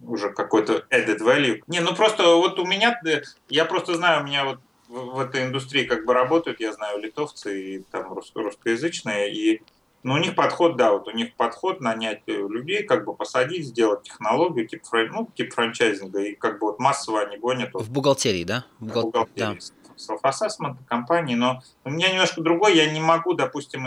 уже какой-то added value. Не, ну просто вот у меня, э, я просто знаю, у меня вот в, в этой индустрии как бы работают, я знаю литовцы и там русскоязычные, и но у них подход, да, вот у них подход нанять э, людей, как бы посадить, сделать технологию, тип, ну, тип франчайзинга, и как бы вот массово они гонят. В бухгалтерии, да? Бухгал... В бухгалтерии. Да. Self-assessment компании, но у меня немножко другой, я не могу, допустим,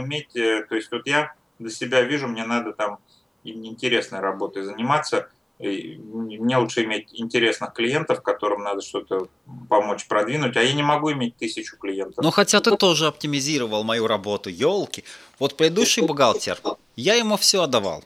иметь, э, то есть вот я для себя вижу, мне надо там интересной работой заниматься, мне лучше иметь интересных клиентов, которым надо что-то помочь продвинуть, а я не могу иметь тысячу клиентов. Ну, хотя ты тоже оптимизировал мою работу, елки. Вот предыдущий бухгалтер, я ему все отдавал.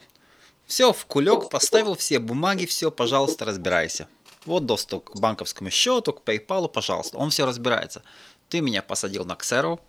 Все, в кулек поставил все бумаги, все, пожалуйста, разбирайся. Вот доступ к банковскому счету, к PayPal, пожалуйста. Он все разбирается. Ты меня посадил на Xero.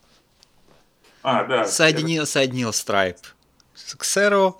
А, да. Соединил, соединил Stripe с Xero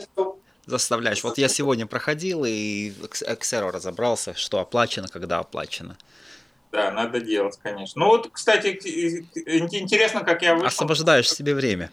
заставляешь. Вот я сегодня проходил и Xero разобрался, что оплачено, когда оплачено. Да, надо делать, конечно. Ну вот, кстати, интересно, как я вышел... Освобождаешь себе время.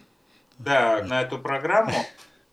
Да, на эту программу.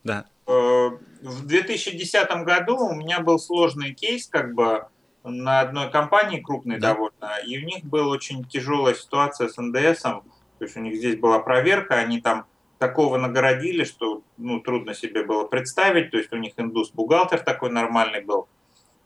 Да. Э, в 2010 году у меня был сложный кейс, как бы, на одной компании крупной да. довольно, и у них была очень тяжелая ситуация с НДСом, то есть у них здесь была проверка, они там такого нагородили, что ну, трудно себе было представить. То есть у них индус-бухгалтер такой нормальный был.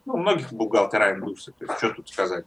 Ну, у многих бухгалтера индусы, то есть что тут сказать.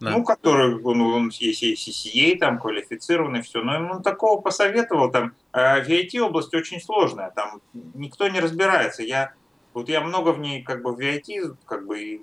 Да. Ну, который, он, он есть CCA, там, квалифицированный, все. Но ему такого посоветовал, там, а в IT область очень сложная, там никто не разбирается. Я, вот я много в ней, как бы, в IT, как бы,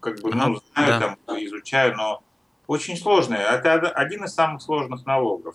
как бы, ну, знаю, да. там, изучаю, но очень сложная. Это один из самых сложных налогов.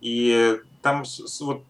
И там вот,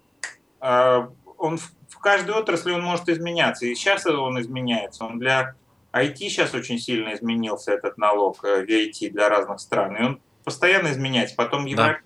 а, он в каждой отрасли он может изменяться. И сейчас он изменяется. Он для IT сейчас очень сильно изменился этот налог VAT э, для разных стран. И он постоянно изменяется. Потом Европа...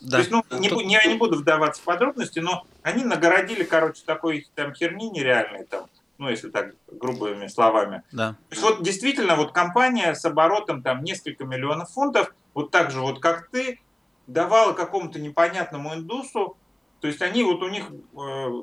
Да. То есть, ну, не, не, я не буду вдаваться в подробности, но они нагородили, короче, такой там херни нереальной, там, ну, если так грубыми словами. Да. То есть, вот действительно, вот компания с оборотом там несколько миллионов фунтов, вот так же вот как ты, давала какому-то непонятному индусу, то есть они вот у них э,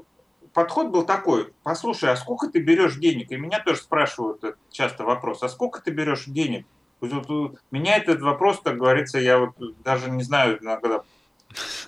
подход был такой, послушай, а сколько ты берешь денег? И меня тоже спрашивают часто вопрос, а сколько ты берешь денег? Вот, меня этот вопрос, как говорится, я вот даже не знаю иногда,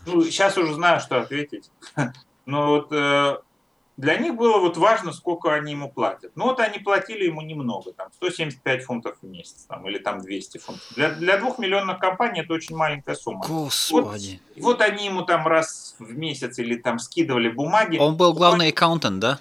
ну, сейчас уже знаю, что ответить. Но вот э, для них было вот важно, сколько они ему платят. Ну вот они платили ему немного, там 175 фунтов в месяц, там, или там 200 фунтов. Для, для двухмиллионных компаний это очень маленькая сумма. Господи. Вот, вот они ему там раз в месяц или там скидывали бумаги. Он был главный аккаунтент, да?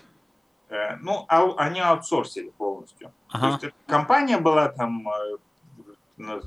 Э, ну, а, они аутсорсили полностью. Ага. То есть компания была там э,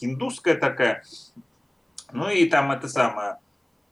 индусская такая, ну и там это самое,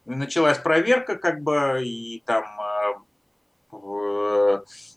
началась проверка как бы, и там э,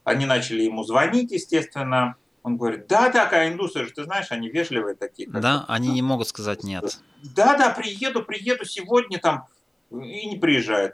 они начали ему звонить, естественно. Он говорит, да, да, индусы же, ты знаешь, они вежливые такие. Да, они не могут сказать нет. Да, да, приеду, приеду сегодня там, и не приезжает.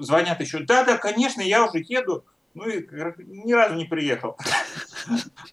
Звонят еще, да, да, конечно, я уже еду. Ну и ни разу не приехал.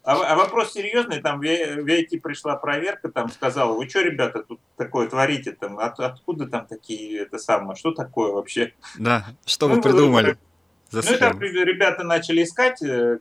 А, а вопрос серьезный, там в IT пришла проверка, там сказала, вы что, ребята, тут такое творите, там, от, откуда там такие, это самое, что такое вообще? Да, что вы придумали? Ну и там ребята начали искать э,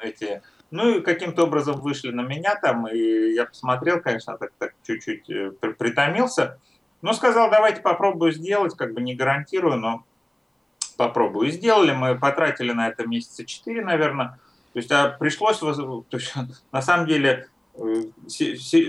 эти, ну и каким-то образом вышли на меня там, и я посмотрел, конечно, так, так чуть-чуть э, притомился, но сказал, давайте попробую сделать, как бы не гарантирую, но попробую. И сделали, мы потратили на это месяца 4, наверное, то есть а пришлось, то есть, на самом деле, э,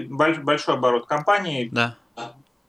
большой оборот компании, да.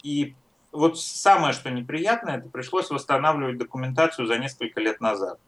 и вот самое, что неприятное, это пришлось восстанавливать документацию за несколько лет назад.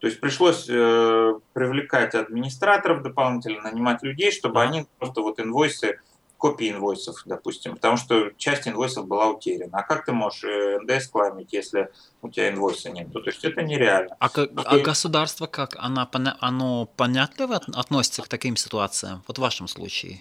То есть пришлось э, привлекать администраторов дополнительно, нанимать людей, чтобы они просто вот инвойсы копии инвойсов, допустим, потому что часть инвойсов была утеряна. А как ты можешь э, НДС клеймить, если у тебя инвойса нет? То есть это нереально. А, а государство как? Оно, оно понятливо относится к таким ситуациям? Вот в вашем случае?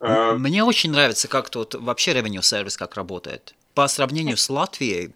А... Мне очень нравится, как тут вообще revenue сервис как работает. По сравнению с Латвией,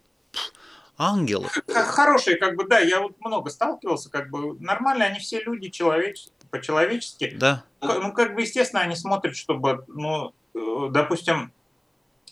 ангелы. Хорошие, как бы, да, я вот много сталкивался, как бы, нормально, они все люди, человеч... по-человечески. Да. Ну, как бы, естественно, они смотрят, чтобы, ну, э, допустим,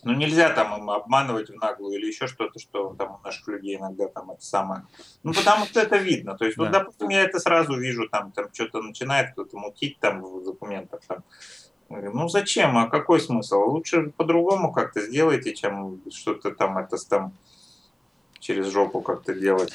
ну, нельзя там им обманывать в наглую или еще что-то, что там у наших людей иногда там это самое. Ну, потому что это видно. То есть, да. вот, допустим, я это сразу вижу, там, там что-то начинает кто-то мутить там в документах. Там. Говорю, ну зачем, а какой смысл? Лучше по-другому как-то сделайте, чем что-то там это там через жопу как-то делать.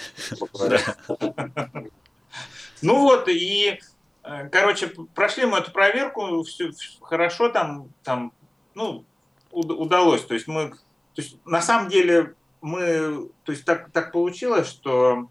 Ну вот, и, э, короче, прошли мы эту проверку, все хорошо там, там, ну, удалось. То есть мы, то есть на самом деле мы, то есть так, так получилось, что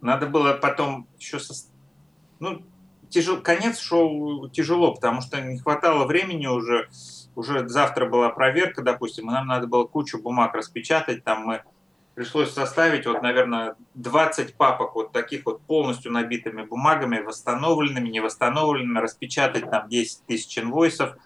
надо было потом еще, со, ну, тяжел, конец шел тяжело, потому что не хватало времени уже, уже завтра была проверка, допустим, и нам надо было кучу бумаг распечатать, там мы пришлось составить, вот, наверное, 20 папок вот таких вот полностью набитыми бумагами, восстановленными, невосстановленными, распечатать там 10 тысяч инвойсов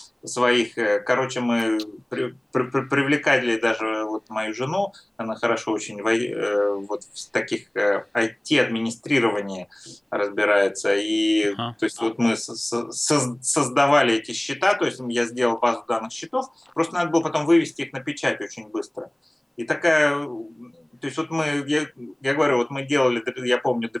своих. Э, короче, мы при, при, при, привлекали даже вот мою жену, она хорошо очень э, вот в таких IT-администрировании э, разбирается. И ага. то есть вот мы со, со, создавали эти счета, то есть я сделал базу данных счетов, просто надо было потом вывести их на печать очень быстро. И такая, то есть вот мы, я, я говорю, вот мы делали, я помню, до,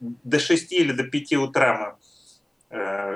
до 6 или до 5 утра мы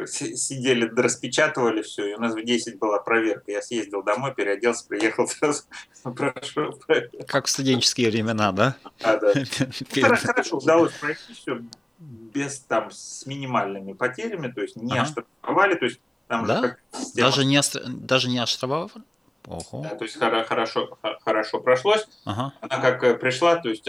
сидели, распечатывали все, и у нас в 10 была проверка. Я съездил домой, переоделся, приехал сразу, прошел Как в студенческие времена, да? А, да. Хорошо, удалось пройти все без там с минимальными потерями, то есть не ага. оштрафовали, то есть там да? как даже не даже не оштрафовали? Ого. Да, то есть хорошо, хорошо прошлось. Ага. Она как э, пришла, то есть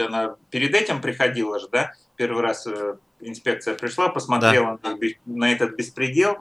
она перед этим приходила же, да, первый раз э, инспекция пришла, посмотрела да. на, этот беспредел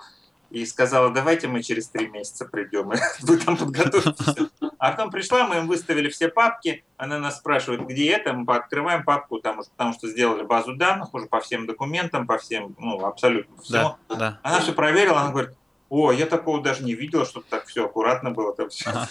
и сказала, давайте мы через три месяца придем, вы там подготовитесь. А потом пришла, мы им выставили все папки, она нас спрашивает, где это, мы открываем папку, потому что, потому что сделали базу данных уже по всем документам, по всем, ну, абсолютно всему. Да, да. Она все проверила, она говорит, о, я такого даже не видела, чтобы так все аккуратно было. Там все.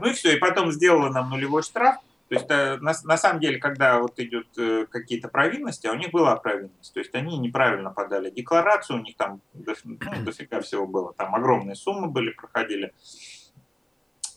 Ну и все, и потом сделала нам нулевой штраф. То есть э, на, на самом деле, когда вот идут э, какие-то провинности, а у них была провинность, то есть они неправильно подали декларацию, у них там до, ну, дофига всего было, там огромные суммы были, проходили.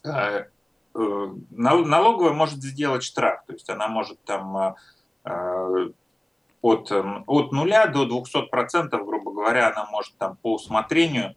Э, э, налоговая может сделать штраф, то есть она может там от, от нуля до 200 процентов, грубо говоря, она может там по усмотрению.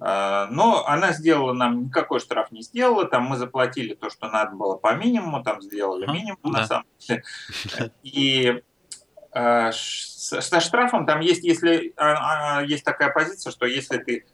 Э, но она сделала нам, никакой штраф не сделала, там мы заплатили то, что надо было по минимуму, там сделали минимум да. на самом деле. И э, со штрафом там есть, если а, а, есть такая позиция, что если ты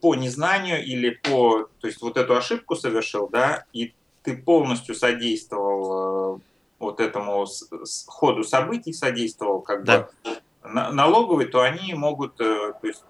по незнанию или по, то есть вот эту ошибку совершил, да, и ты полностью содействовал э, вот этому ходу событий содействовал как да. бы налоговый, то они могут то есть,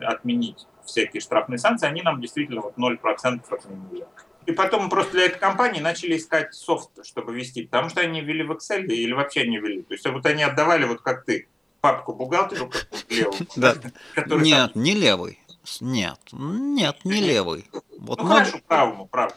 отменить всякие штрафные санкции, они нам действительно вот 0% отменили. И потом просто для этой компании начали искать софт, чтобы вести, потому что они ввели в Excel или вообще не ввели. То есть вот они отдавали, вот как ты, папку бухгалтеру левую. Нет, не левый. Нет, нет, не левый. Вот ну, хорошо, правому, правому.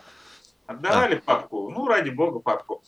Отдавали папку, ну, ради бога, папку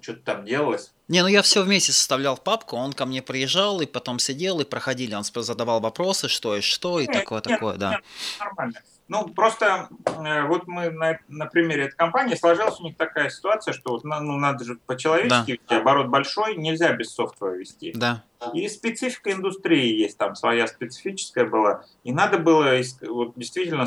что-то там делалось. Не, ну я все вместе составлял папку, он ко мне приезжал, и потом сидел, и проходили, он задавал вопросы, что и что, и такое-такое, да. Нет, нормально. Ну, просто э, вот мы на, на примере этой компании сложилась у них такая ситуация, что вот, ну, надо же по-человечески да. оборот большой, нельзя без софта вести. Да. И специфика индустрии есть, там своя специфическая была, и надо было вот, действительно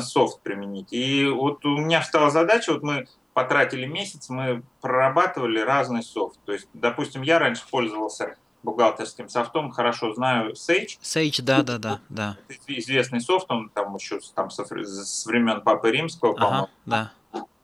софт применить. И вот у меня встала задача, вот мы потратили месяц, мы прорабатывали разный софт. То есть, допустим, я раньше пользовался бухгалтерским софтом, хорошо знаю Sage. Sage, да, да, да, да. Известный софт, он там еще там, с времен Папы Римского, по-моему. Ага, да.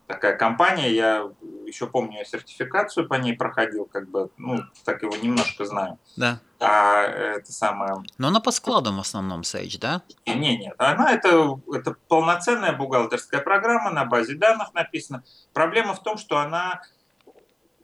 Такая компания, я еще помню, я сертификацию по ней проходил, как бы, ну, так его немножко знаю. Да. А это самое... Но она по складам в основном Sage, да? Не, нет, она это, это полноценная бухгалтерская программа, на базе данных написана. Проблема в том, что она,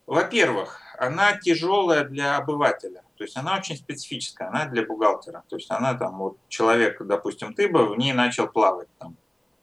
во-первых, она тяжелая для обывателя. То есть она очень специфическая, она для бухгалтера. То есть она там, вот человек, допустим, ты бы в ней начал плавать там.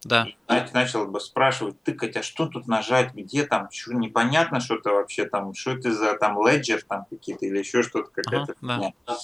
Да. И начал бы спрашивать, тыкать, а что тут нажать, где там, что непонятно что-то вообще там, что это за там леджер там какие-то или еще что-то какая-то. Ага, да.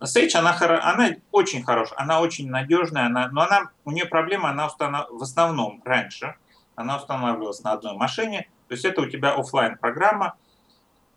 Sage, она, она очень хорошая, она очень надежная, она, но она, у нее проблема, она установ... в основном раньше, она устанавливалась на одной машине, то есть это у тебя офлайн программа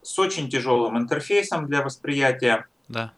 с очень тяжелым интерфейсом для восприятия. Да.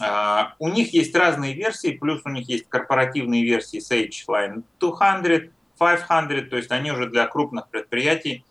Uh, у них есть разные версии, плюс у них есть корпоративные версии Sage Line 200, 500, то есть они уже для крупных предприятий.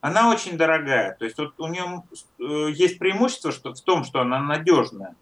Она очень дорогая, то есть вот у нее э, есть преимущество что, в том, что она надежная,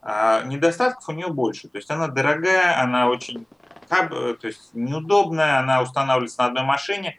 а недостатков у нее больше. То есть она дорогая, она очень то есть неудобная, она устанавливается на одной машине.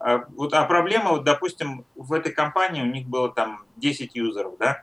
А, вот, а проблема, вот, допустим, в этой компании у них было там 10 юзеров, да,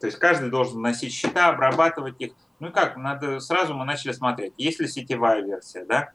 то есть каждый должен носить счета, обрабатывать их. Ну и как, надо, сразу мы начали смотреть, есть ли сетевая версия, да,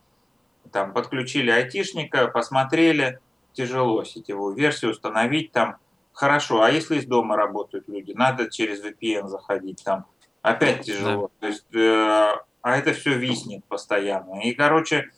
там подключили айтишника, посмотрели, тяжело сетевую версию установить там, хорошо, а если из дома работают люди, надо через VPN заходить там, опять тяжело, да. то есть, э, а это все виснет постоянно. И, короче,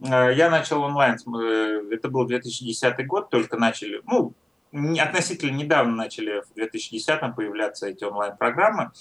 э, я начал онлайн, э, это был 2010 год, только начали, ну, относительно недавно начали в 2010 появляться эти онлайн-программы.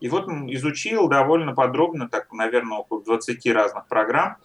И вот изучил довольно подробно, так, наверное, около 20 разных программ.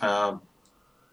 А,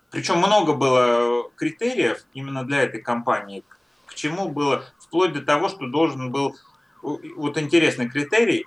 Причем много было критериев именно для этой компании, к чему было, вплоть до того, что должен был, вот интересный критерий,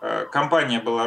а, компания была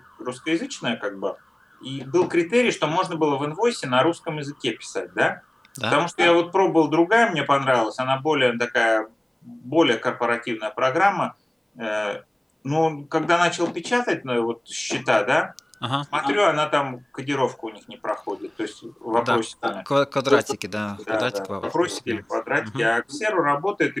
русскоязычная, как бы, и был критерий, что можно было в инвойсе на русском языке писать, да? Да? Потому что я вот пробовал другая, мне понравилась, она более такая, более корпоративная программа. Э, ну, когда начал печатать, ну, вот счета, да, Ага. Смотрю, она там кодировка у них не проходит, то есть вопросиками. Да, квадратики, да, да, квадратик, да. вопросики или квадратики. Угу. А Xero работает, и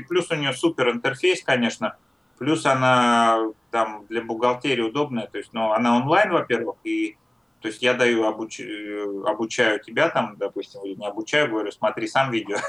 плюс у нее супер интерфейс, конечно, плюс она там для бухгалтерии удобная, то есть, ну, она онлайн, во-первых, и то есть я даю, обуч... обучаю тебя там, допустим, или не обучаю, говорю, смотри сам видео.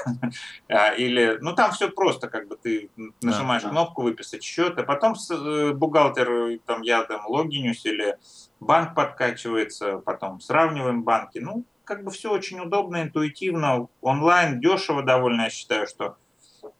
А, или, ну там все просто, как бы ты нажимаешь да, кнопку выписать счет, а потом э, бухгалтер, там я там логинюсь или банк подкачивается, потом сравниваем банки. Ну, как бы все очень удобно, интуитивно, онлайн, дешево довольно, я считаю, что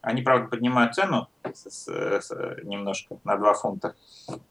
они, правда, поднимают цену с, с, немножко на 2 фунта.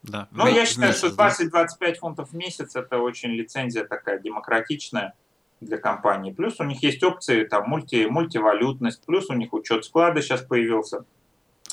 Да. Но я считаю, месяц, что 20-25 фунтов в месяц это очень лицензия такая демократичная для компании. Плюс у них есть опции, там мульти, мультивалютность, плюс у них учет склада сейчас появился.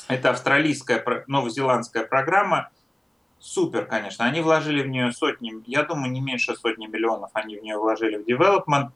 Это австралийская, новозеландская программа. Супер, конечно. Они вложили в нее сотни, я думаю, не меньше сотни миллионов они в нее вложили в development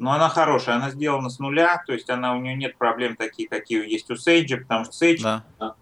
но она хорошая, она сделана с нуля, то есть она, у нее нет проблем такие, какие есть у Sage, потому что Sage, да.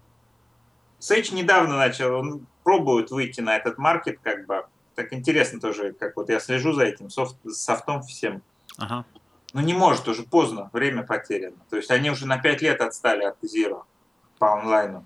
Sage недавно начал, он пробует выйти на этот маркет, как бы, так интересно тоже, как вот я слежу за этим софт, софтом всем. Ага. Но не может, уже поздно, время потеряно. То есть они уже на 5 лет отстали от Zero по онлайну.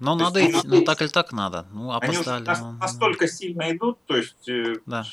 Но то надо идти, ну так или так надо. Ну, опоздали. Они уже ну, настолько сильно идут, то есть э, да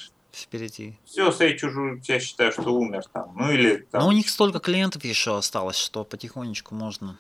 впереди. Все, Сейч уже, я считаю, что умер там. Ну или там. Но у них столько клиентов еще осталось, что потихонечку можно.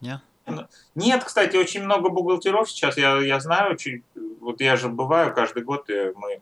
Не? Ну, нет, кстати, очень много бухгалтеров сейчас, я, я знаю, очень, вот я же бываю каждый год, и мы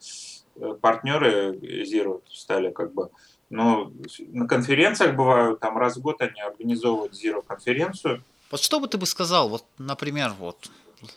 э, партнеры Zero стали как бы, но на конференциях бываю, там раз в год они организовывают Zero конференцию. Вот что бы ты бы сказал, вот, например, вот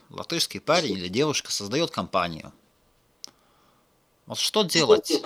латышский парень или девушка создает компанию, вот что делать?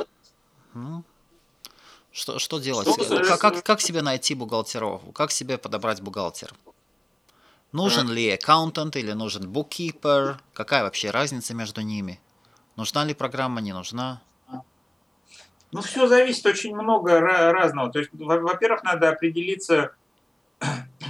Что, что делать? Что, как, как, как себе найти бухгалтеров? Как себе подобрать бухгалтер? Нужен ли аккаунтант или нужен bookkeeper? Какая вообще разница между ними? Нужна ли программа, не нужна? Ну, все зависит очень много разного. То есть, во-первых, надо определиться,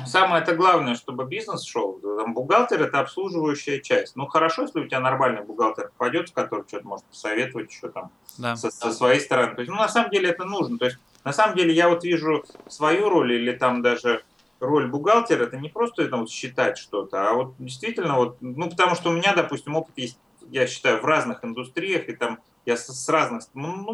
самое это главное, чтобы бизнес шел. Там, бухгалтер это обслуживающая часть. Ну хорошо, если у тебя нормальный бухгалтер попадется, который что-то может посоветовать еще там да. со, со своей стороны. То есть, ну на самом деле это нужно. То есть на самом деле я вот вижу свою роль или там даже роль бухгалтера это не просто там, вот, считать что-то, а вот действительно вот, ну потому что у меня, допустим, опыт есть, я считаю, в разных индустриях, и там я с, с разных, ну,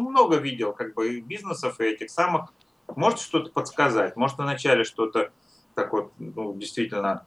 много видел как бы и бизнесов, и этих самых. Может что-то подсказать, может вначале что-то так вот, ну, действительно,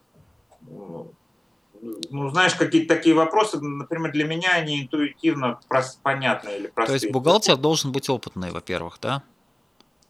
ну, знаешь, какие-то такие вопросы, например, для меня они интуитивно прост, понятны или простые. То есть бухгалтер должен быть опытный, во-первых, да?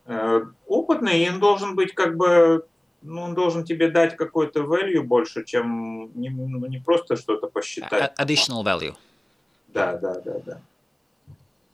Э, опытный, и он должен быть как бы, ну, он должен тебе дать какой-то value больше, чем не, ну, не просто что-то посчитать. Additional value. Да, да, да, да.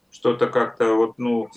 Что-то как-то вот, ну,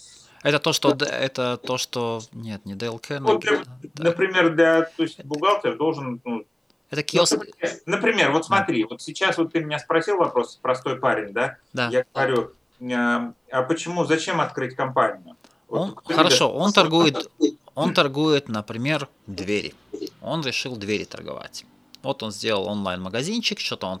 это то, что это то, что нет, не ДЛК. Но... Вот, да. Например, для то есть бухгалтер должен ну, это киоск. Например, например, вот смотри, да. вот сейчас вот ты меня спросил вопрос, простой парень, да? Да. Я говорю, а, а почему, зачем открыть компанию? Вот, он, хорошо, видишь, он торгует, он торгует, например, двери. Он решил двери торговать. Вот он сделал онлайн-магазинчик, что-то он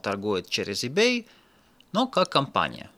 торгует через eBay, но как компания.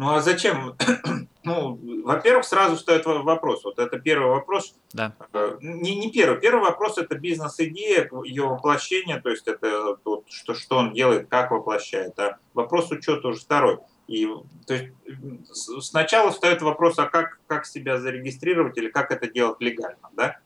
Ну а зачем? ну, во-первых, сразу встает вопрос. Вот это первый вопрос. Да. Э, не, не первый. Первый вопрос это бизнес-идея, ее воплощение, то есть это вот, что, что он делает, как воплощает. А вопрос учета уже второй. И, то есть, сначала встает вопрос, а как, как себя зарегистрировать или как это делать легально, да?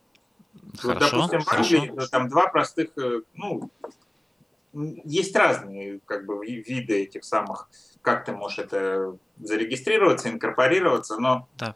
Хорошо, вот, допустим, в Англии хорошо. там два простых, э, ну, есть разные как бы виды этих самых, как ты можешь это зарегистрироваться, инкорпорироваться, но да.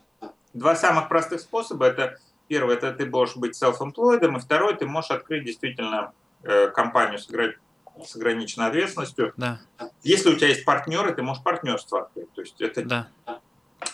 два самых простых способа это первое, это ты можешь быть self-employed, и второе, ты можешь открыть действительно э, компанию с, с ограниченной ответственностью. Да. Если у тебя есть партнеры, ты можешь партнерство открыть. То есть это, да.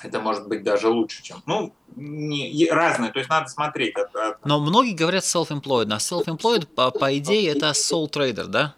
это может быть даже лучше, чем. Ну, не, разные, то есть надо смотреть. От, от... Но многие говорят self-employed, а self-employed, по, по идее, это sole trader, да?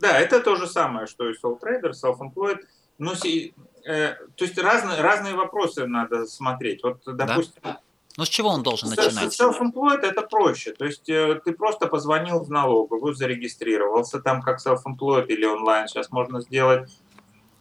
Да, это то же самое, что и sole trader, self-employed. Но, э, то есть разные, разные вопросы надо смотреть. Вот, допустим, да? Ну, с чего он должен начинать? Self-employed это проще. То есть э, ты просто позвонил в налоговую, зарегистрировался там как self-employed или онлайн. Сейчас можно сделать,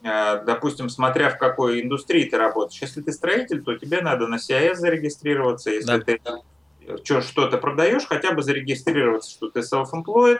э, допустим, смотря в какой индустрии ты работаешь. Если ты строитель, то тебе надо на CIS зарегистрироваться. Если да. ты что-то продаешь, хотя бы зарегистрироваться, что ты self-employed.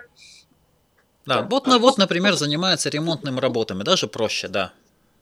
Да, вот, ну, вот, например, занимается ремонтными работами, даже проще, да.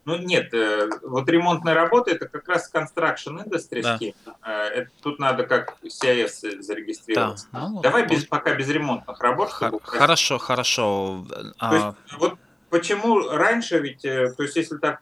Ну нет, э, вот ремонтные работы это как раз construction industry да. Э, это, тут надо как CIS зарегистрироваться. Да. Ну, Давай вот. без, пока без ремонтных работ. Х- хорошо, хорошо. А... То есть, вот почему раньше ведь, э, то есть если так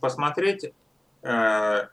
посмотреть,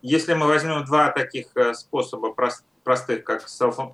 если мы возьмем два таких способа простых, как self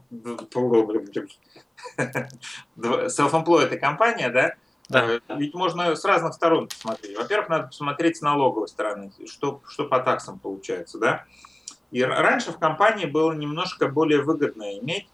self-employed компания, да, да. Э, ведь можно с разных сторон посмотреть. Во-первых, надо посмотреть с налоговой стороны, что, что по таксам получается, да. И раньше в компании было немножко более выгодно иметь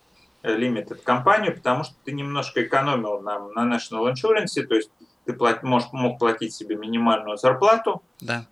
limited компанию, потому что ты немножко экономил на, на national insurance, то есть ты плат, можешь, мог платить себе минимальную зарплату, да.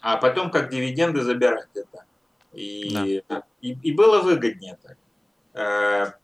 а потом как дивиденды забирать это. И, да. и, и было выгоднее так.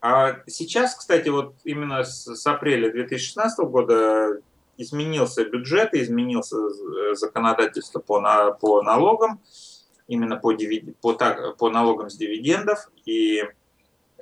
А сейчас, кстати, вот именно с, с апреля 2016 года изменился бюджет, изменился э, законодательство по, на, по налогам, именно по, дивид, по, так, по налогам с дивидендов. И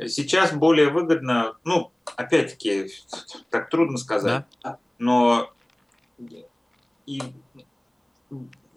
сейчас более выгодно, ну, опять-таки, так трудно сказать, да. но и,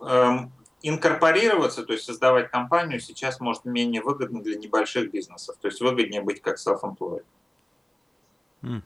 эм, инкорпорироваться, то есть создавать компанию сейчас может менее выгодно для небольших бизнесов. То есть выгоднее быть как self-employed. Mm.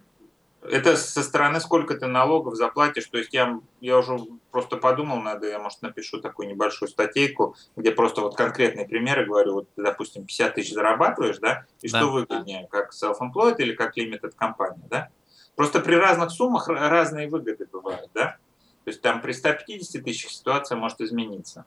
Это со стороны сколько ты налогов заплатишь. То есть я, я уже просто подумал, надо, я, может, напишу такую небольшую статейку, где просто вот конкретные примеры говорю. Вот, допустим, 50 тысяч зарабатываешь, да, и да. что выгоднее, как self-employed или как limited компания, да? Просто при разных суммах разные выгоды бывают, да? То есть там при 150 тысячах ситуация может измениться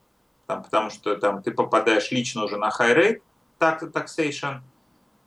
там, потому что там ты попадаешь лично уже на high rate taxation,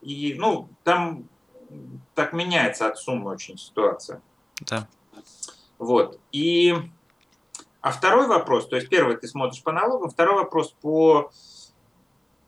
и, ну, там так меняется от суммы очень ситуация. Да. Вот. И, а второй вопрос, то есть первый ты смотришь по налогам, второй вопрос по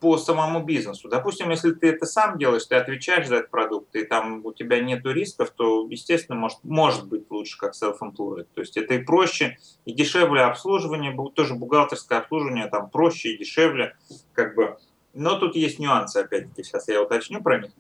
по самому бизнесу. Допустим, если ты это сам делаешь, ты отвечаешь за этот продукт, и там у тебя нет рисков, то, естественно, может, может быть лучше как self-employed. То есть это и проще, и дешевле обслуживание, тоже бухгалтерское обслуживание там проще и дешевле. Как бы Но тут есть нюансы, опять-таки, сейчас я уточню про них.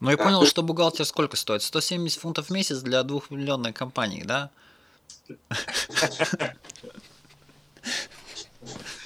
Ну, я понял, что бухгалтер сколько стоит? 170 фунтов в месяц для двухмиллионной компании, да?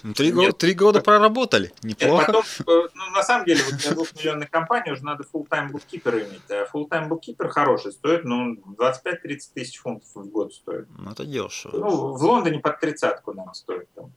Ну, три, года, три года проработали, неплохо. Потом, э, ну, на самом деле, вот для двухмиллионной компании уже надо full-time буккипера иметь. А full-time буккипер хороший, стоит ну, 25-30 тысяч фунтов в год стоит. Ну, это дешево. Ну, в Лондоне под тридцатку, наверное, стоит. Там.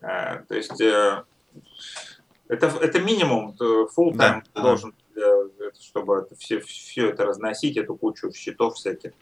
А, то есть, э, это, это минимум, full-time да, должен, для, чтобы это, все, все это разносить, эту кучу счетов всяких.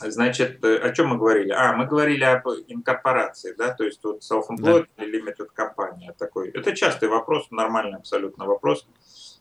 Значит, э, о чем мы говорили? А, мы говорили об инкорпорации, да, то есть вот self-employed да. или limited компания такой. Это частый вопрос, нормальный абсолютно вопрос.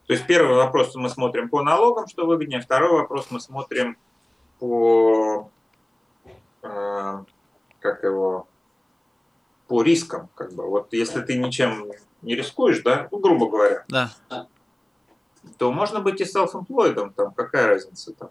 То есть первый вопрос мы смотрим по налогам, что выгоднее, второй вопрос мы смотрим по, э, как его, по рискам, как бы. Вот если ты ничем не рискуешь, да, ну, грубо говоря, да. то можно быть и self-employed, там, какая разница, там,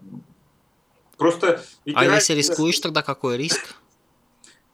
Просто а разница... если рискуешь, тогда какой риск?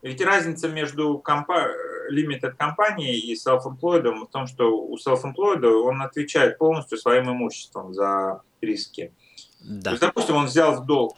Ведь разница между компа... limited компанией и self-employed в том, что у self-employed он отвечает полностью своим имуществом за риски. Да. То есть, допустим, он взял в долг.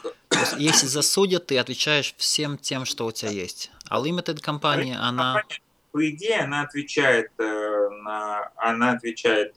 Если засудят, ты отвечаешь всем тем, что у тебя есть. А limited компания, а она... Компания, по идее, она отвечает, э, на... она отвечает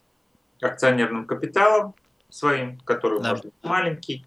акционерным капиталом своим, который да. может быть маленький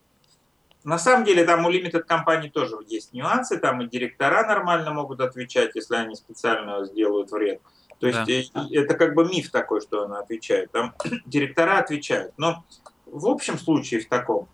на самом деле там у limited компаний тоже есть нюансы, там и директора нормально могут отвечать, если они специально сделают вред. То есть да. Это как бы миф такой, что она отвечает. Там директора отвечают. Но в общем случае в таком,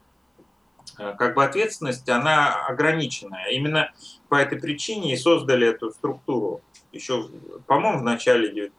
э, как бы ответственность, она ограниченная. Именно по этой причине и создали эту структуру. Еще, по-моему, в начале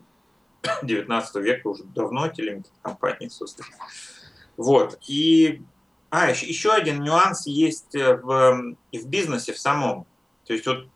19 века уже давно эти лимитед компании создали. Вот. И а, еще, еще один нюанс есть э, в, в бизнесе в самом. То есть вот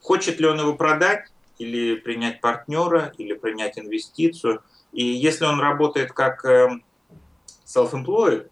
хочет ли он его продать, или принять партнера, или принять инвестицию. И если он работает как эм, self-employed,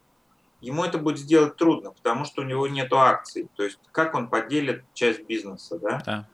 ему это будет сделать трудно, потому что у него нет акций. То есть как он поделит часть бизнеса, да? Да.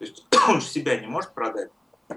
То есть он же себя не может продать.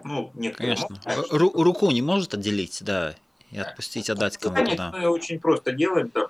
Ну, некоторые Конечно. Могут. Ру- руку не может отделить, да, и отпустить, отдать кому-то. Конечно, да. мы очень просто делаем. Там,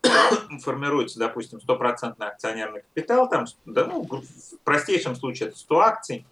формируется, допустим, стопроцентный акционерный капитал, там, да, ну, в простейшем случае это 100 акций,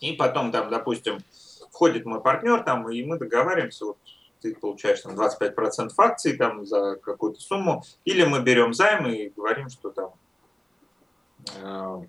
и потом, там, допустим, входит мой партнер, там, и мы договариваемся, вот, ты получаешь там 25% акций там за какую-то сумму, или мы берем займ и говорим, что там э,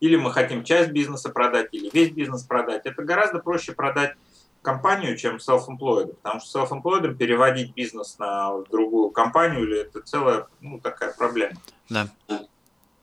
или мы хотим часть бизнеса продать, или весь бизнес продать. Это гораздо проще продать компанию, чем self-employed, потому что self-employed переводить бизнес на другую компанию, или это целая ну, такая проблема. Да.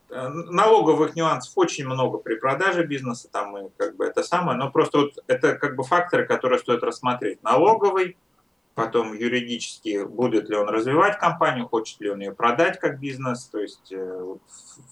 Э, налоговых нюансов очень много при продаже бизнеса, там и как бы это самое, но просто вот это как бы факторы, которые стоит рассмотреть. Налоговый, потом юридически, будет ли он развивать компанию, хочет ли он ее продать как бизнес, то есть э, вот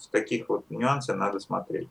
в таких вот нюансах надо смотреть.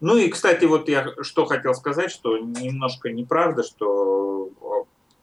Ну и, кстати, вот я что хотел сказать, что немножко неправда, что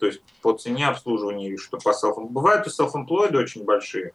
то есть по цене обслуживания, что по self Бывают и self-employed очень большие.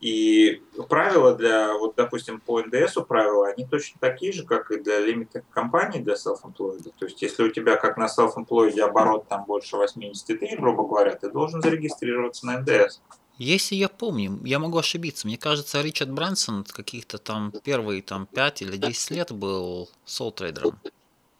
И правила для, вот, допустим, по НДС правила, они точно такие же, как и для лимитных компаний для self-employed. То есть, если у тебя как на self-employed оборот там больше 80 тысяч, грубо говоря, ты должен зарегистрироваться на НДС. Если я помню, я могу ошибиться, мне кажется, Ричард Брэнсон каких-то там первые там 5 или 10 лет был сол-трейдером.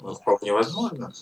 Ну, вполне возможно.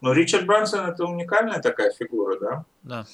Но Ричард Брэнсон это уникальная такая фигура, да? Да.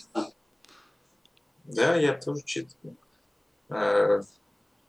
Да, я тоже читал. Э,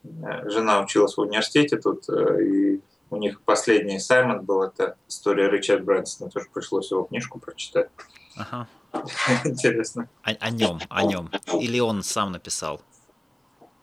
жена училась в университете тут, э, и у них последний Саймон был, это история Ричарда Брэнсона, тоже пришлось его книжку прочитать. Ага. Интересно. О, о нем, о нем. Или он сам написал?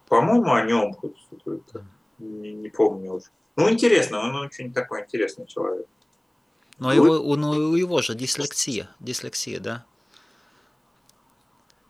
По-моему, о нем. Не, не помню уже. Ну, интересно, он очень такой интересный человек. Но его, ну, у его же дислексия. Дислексия, да?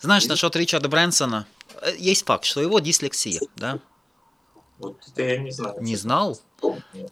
Знаешь, насчет Ричарда Брэнсона, э, есть факт, что его дислексия, да? Вот это я не знал. Не знал?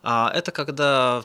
А это когда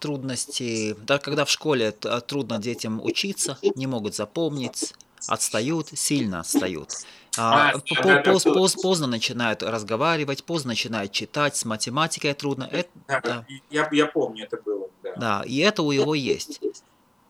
трудности, да, когда в школе трудно детям учиться, не могут запомнить, отстают, сильно отстают. А, а поз, поз, поздно начинают разговаривать, поздно начинают читать, с математикой трудно. Это, да, Я, я помню, это было. Да. Да. И это у него есть.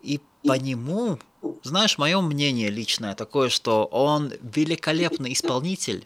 И по нему, знаешь, мое мнение личное такое, что он великолепный исполнитель,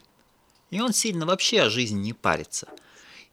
и он сильно вообще о жизни не парится.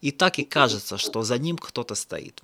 И так и кажется, что за ним кто-то стоит.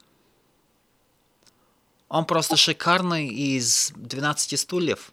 Он просто шикарный из 12 стульев.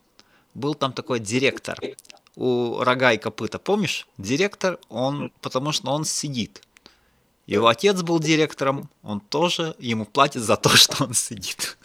Был там такой директор у рога и копыта. Помнишь? Директор, он, потому что он сидит. Его отец был директором, он тоже, ему платят за то, что он сидит.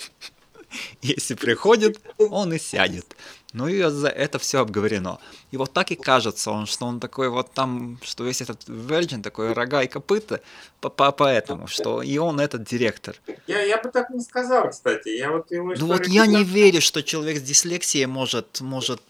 Если приходит, он и сядет. Ну и за это все обговорено. И вот так и кажется он, что он такой вот там, что весь этот Virgin такой рога и копыта, по -по поэтому, что и он этот директор. Я, я бы так не сказал, кстати. Я вот его ну вот я не верю, что человек с дислексией может, может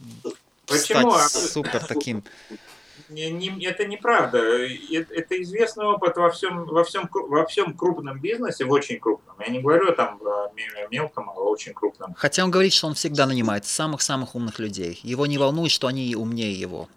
Почему? стать супер таким не, не, это неправда. Это, это известный опыт во всем, во, всем, во всем крупном бизнесе, в очень крупном. Я не говорю там о мелком, а очень крупном. Хотя он говорит, что он всегда нанимает самых-самых умных людей. Его не волнует, что они умнее его.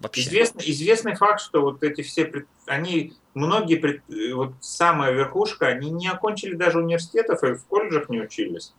Вообще. Известный, известный факт, что вот эти все, они, многие, вот самая верхушка, они не окончили даже университетов и в колледжах не учились.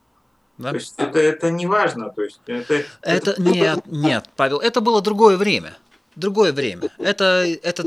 Да? То есть это, это не важно. То есть это, это, это нет, нет, Павел, это было другое время другое время. Это, это,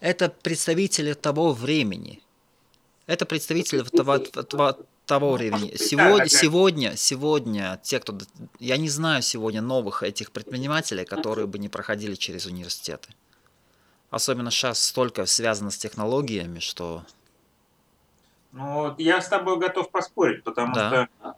это представители того времени. Это представители того, того, того времени. Сегодня, сегодня, сегодня, те, кто... Я не знаю сегодня новых этих предпринимателей, которые бы не проходили через университеты. Особенно сейчас столько связано с технологиями, что... Ну, я с тобой готов поспорить, потому да. что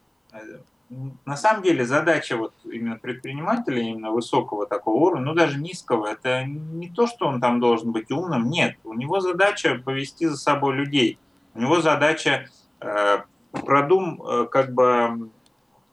на самом деле задача вот именно предпринимателя, именно высокого такого уровня, ну даже низкого, это не то, что он там должен быть умным, нет. У него задача повести за собой людей. У него задача э, продум, э, как бы,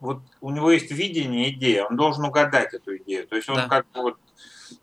вот у него есть видение, идея, он должен угадать эту идею. То есть он да. как бы вот,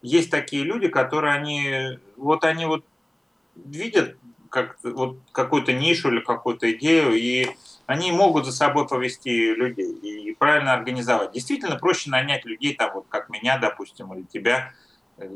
есть такие люди, которые они, вот они вот видят как, вот какую-то нишу или какую-то идею, и они могут за собой повести людей и правильно организовать. Действительно проще нанять людей, там, вот, как меня, допустим, или тебя, э,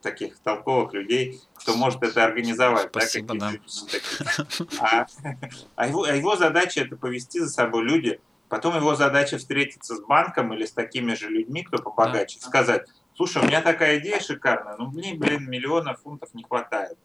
таких толковых людей, кто может это организовать. Спасибо, да, а, а, его, а его задача это повести за собой люди, потом его задача встретиться с банком или с такими же людьми, кто побогаче, да. сказать, слушай, у меня такая идея шикарная, но мне, блин, миллиона фунтов не хватает.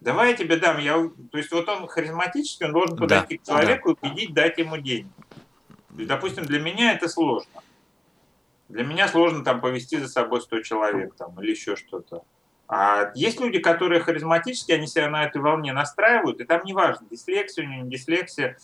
Давай я тебе дам. Я... То есть вот он харизматический, он должен подойти да, к человеку да. и убедить дать ему деньги. То есть, допустим, для меня это сложно. Для меня сложно там повести за собой 100 человек там, или еще что-то. А есть люди, которые харизматические, они себя на этой волне настраивают, и там не важно, дислексия у него, не дислексия.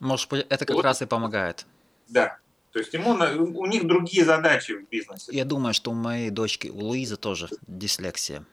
Может, это как вот. раз и помогает. Да. То есть ему, у них другие задачи в бизнесе. Я думаю, что у моей дочки, у Луизы тоже дислексия.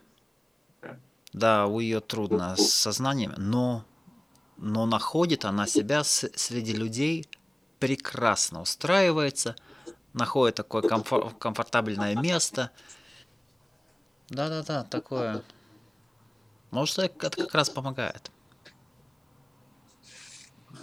Да, у ее трудно с сознанием, но, но находит она себя с, среди людей, прекрасно устраивается, находит такое комфор, комфортабельное место. Да-да-да, такое. Может, это как раз помогает.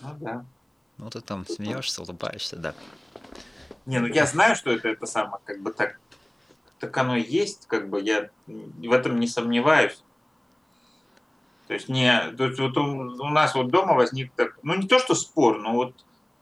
Ну да. Ну ты там смеешься, улыбаешься, да. Не, ну я знаю, что это это самое, как бы так, так оно и есть, как бы я в этом не сомневаюсь. То есть не, то есть вот у, у нас вот дома возник так, ну не то что спор, но вот,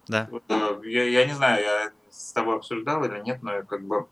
да. Э, я, я не знаю, я с тобой обсуждал или нет, но как бы,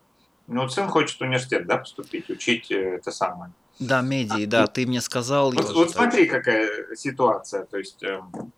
ну сын хочет в университет, да, поступить, учить э, это самое. Да, медии, да, ты мне сказал. Вот, вот смотри, какая ситуация, то есть. Эм,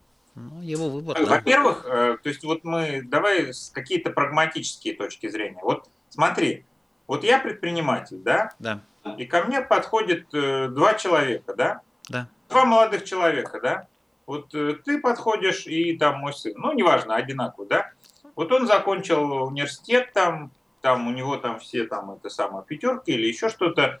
ну, его выбор. Во-первых, э, то есть вот мы давай с какие-то прагматические точки зрения. Вот смотри, вот я предприниматель, да? Да. И ко мне подходит два человека, да? Да. Два молодых человека, да? Вот э, ты подходишь и там мой сын, ну, неважно, одинаково, да? Вот он закончил университет там, там у него там все там это самое пятерки или еще что-то,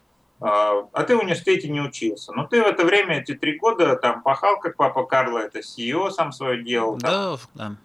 а, а ты в университете не учился. Но ты в это время, эти три года, там пахал, как папа Карло, это CEO сам свое делал. Там. Да, да.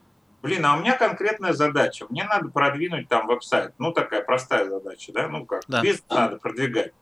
Блин, а у меня конкретная задача. Мне надо продвинуть там веб-сайт. Ну, такая простая задача, да? Ну, как, да. бизнес надо продвигать.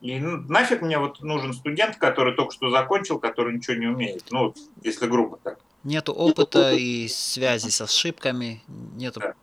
И нафиг мне вот нужен студент, который только что закончил, который ничего не умеет. Ну, если грубо так. Нету опыта и связи с ошибками, нету. Да.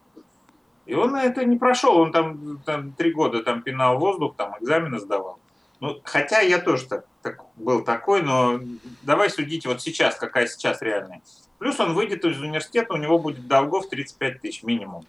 И он это не прошел, он там, там три года там пинал воздух, там экзамены сдавал. Ну, хотя я тоже так, так, был такой, но давай судить вот сейчас, какая сейчас реальная. Плюс он выйдет из университета, у него будет долгов 35 тысяч минимум.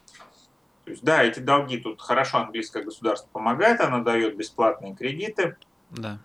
То есть, да, эти долги тут хорошо английское государство помогает, оно дает бесплатные кредиты. Да.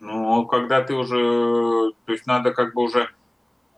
Но когда ты уже, то есть надо как бы уже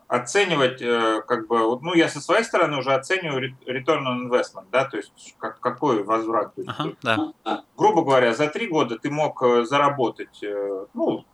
оценивать, э, как бы, ну, я со своей стороны уже оцениваю return on investment, да, то есть как, какой возврат. Ага, да. Грубо говоря, за три года ты мог э, заработать, э, ну,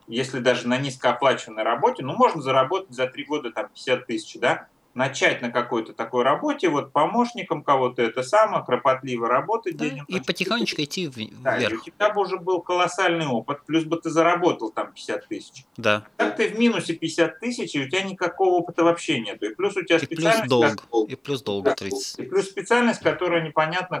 если даже на низкооплачиваемой работе, ну, можно заработать за три года там 50 тысяч, да, начать на какой-то такой работе, вот помощником кого-то это самое, кропотливо работать. Да, и потихонечку идти вверх. Да, у тебя бы уже был колоссальный опыт, плюс бы ты заработал там 50 тысяч. Да. Так ты в минусе 50 тысяч, и у тебя никакого опыта вообще нет. И плюс у тебя и специальность... Плюс долг. Как... И плюс долг 30. И плюс специальность, которая непонятно,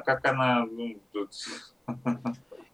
как она... Ну, тут...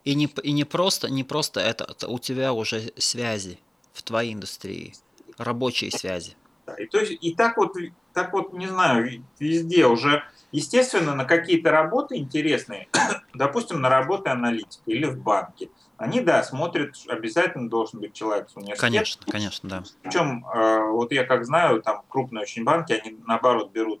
И не, и не просто, не просто это, это, у тебя уже связи в твоей индустрии, рабочие связи. Да, и, то есть, и так вот так вот, не знаю, везде уже, естественно, на какие-то работы интересные, допустим, на работы аналитика или в банке, они, да, смотрят, обязательно должен быть человек с университета. Конечно, конечно, да. Причем, э, вот я как знаю, там крупные очень банки, они наоборот берут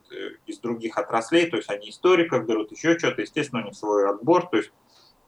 э, из других отраслей, то есть они историков берут, еще что-то, естественно, у них свой отбор, то есть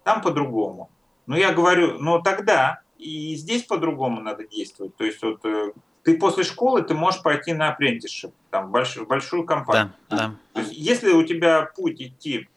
там по-другому. Но я говорю, но тогда и здесь по-другому надо действовать. То есть вот э, ты после школы ты можешь пойти на апрентишип, там, в большую, компанию. Да, да. То есть, если у тебя путь идти,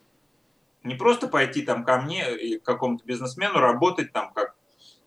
не просто пойти там ко мне и к какому-то бизнесмену работать там, как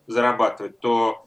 зарабатывать, то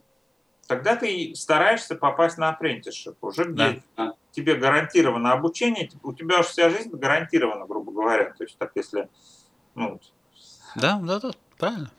тогда ты стараешься попасть на апрентишип, уже где да. тебе гарантировано обучение, у тебя уже вся жизнь гарантирована, грубо говоря. То есть так если... Ну, да, да, да, правильно.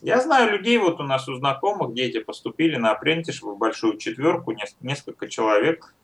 Я знаю людей, вот у нас у знакомых дети поступили на апрентиш в большую четверку, несколько человек.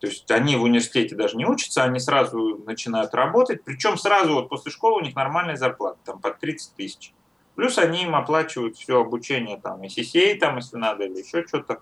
То есть они в университете даже не учатся, они сразу начинают работать. Причем сразу вот после школы у них нормальная зарплата, там под 30 тысяч. Плюс они им оплачивают все обучение, там, и CCA, там, если надо, или еще что-то.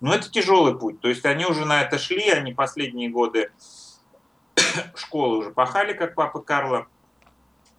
Но это тяжелый путь. То есть они уже на это шли, они последние годы школы уже пахали, как папа Карла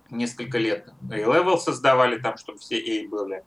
несколько лет A-level создавали там, чтобы все A были.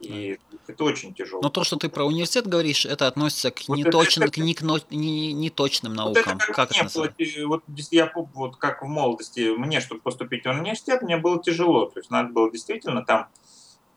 И это очень тяжело. Но то, что ты про университет говоришь, это относится к вот неточным, это, к не, неточным наукам. Вот это как, как это было, вот, я вот как в молодости, мне, чтобы поступить в университет, мне было тяжело. То есть надо было действительно там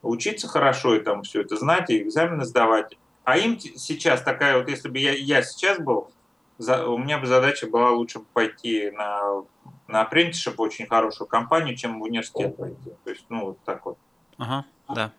учиться хорошо и там все это знать, и экзамены сдавать. А им сейчас такая вот, если бы я, я сейчас был, за, у меня бы задача была лучше пойти на на апрентишип очень хорошую компанию, чем в университет пойти. То есть, ну, вот так вот. Ага, да.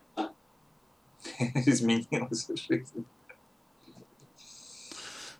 Изменилась жизнь.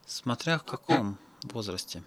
Смотря в каком возрасте.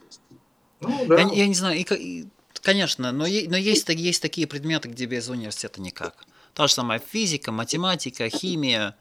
Ну, да. я, я не знаю, и, и, конечно, но, но есть, есть такие предметы, где без университета никак. Та же самая физика, математика, химия.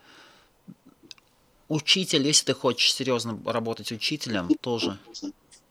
Учитель, если ты хочешь серьезно работать учителем, тоже.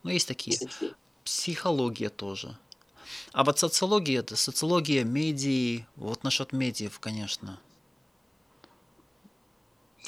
Ну, есть такие психология тоже. А вот социология, это социология, медии, вот насчет медиев, конечно.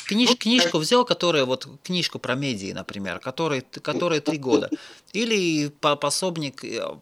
Книж, ну, книжку взял, которая, вот книжку про медии, например, которая, которая три года. Или по пособник э,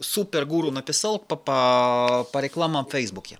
супергуру написал по, по, по рекламам в Фейсбуке.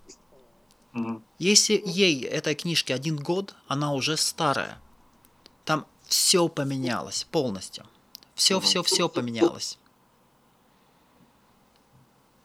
Угу. Если ей этой книжке один год, она уже старая. Там все поменялось полностью. Все, все, все поменялось.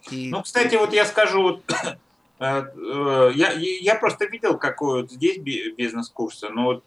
И... Ну, кстати, вот я скажу, вот, э, э, я, я просто видел, какой вот здесь бизнес-курсы, но вот,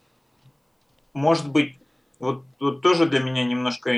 может быть, вот, вот тоже для меня немножко...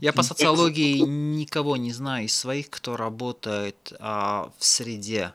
Я по социологии никого не знаю из своих, кто работает а, в среде,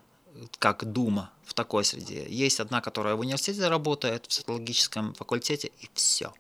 как Дума, в такой среде. Есть одна, которая в университете работает, в социологическом факультете, и все.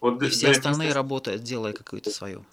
Вот и все остальные работают, делая какую-то свою.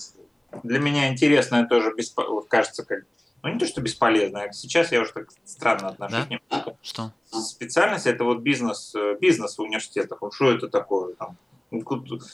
Для меня интересное тоже, беспо... кажется, как ну не то, что бесполезно, а сейчас я уже так странно отношусь да? к нему. Что? Специальность это вот бизнес, э, бизнес в университетах. Вот что это такое там? Ну,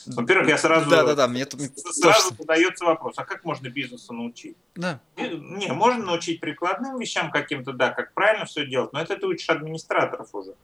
во-первых, я сразу, да, да, да, мне сразу тоже... задается вопрос, а как можно бизнесу научить? Да. Не, можно научить прикладным вещам каким-то, да, как правильно все делать, но это ты учишь администраторов уже.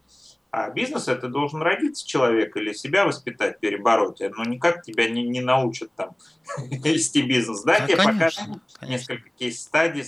А бизнес это должен родиться человек или себя воспитать, перебороть. Но никак тебя не, не научат там вести бизнес. Да, да тебе покажут несколько кейс-стадий.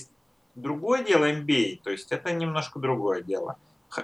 Другое дело MBA, то есть это немножко другое дело.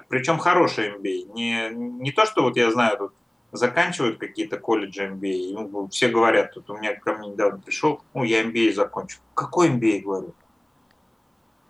причем хороший MBA. Не, не то, что вот я знаю, тут заканчивают какие-то колледжи MBA, ну, все говорят, тут у меня ко мне недавно пришел, ну, я MBA закончил. Какой MBA, говорю?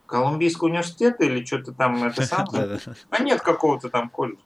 Колумбийский университет или что-то там это самое? А нет какого-то там колледжа.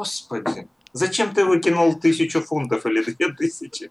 Господи, Зачем ты выкинул тысячу фунтов или две тысячи?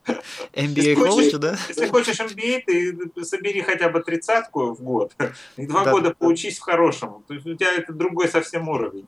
MBA коуч, да? Если хочешь MBA, ты собери хотя бы тридцатку в год и два да. года поучись в хорошем. То есть у тебя это другой совсем уровень.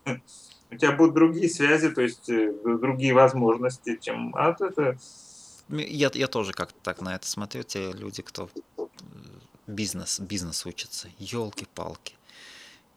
У тебя будут другие связи, то есть э, другие возможности, чем... А вот это... Я, я тоже как-то так на это смотрю. Те люди, кто э, бизнес, бизнес учится. Елки-палки.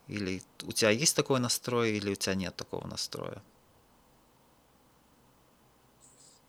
Или у тебя есть такой настрой, или у тебя нет такого настроя.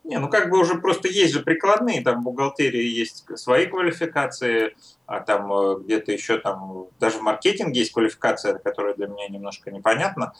Не, ну как бы уже просто есть же прикладные, там в бухгалтерии есть свои квалификации, а там э, где-то еще там, даже в маркетинге есть квалификация, которая для меня немножко непонятна.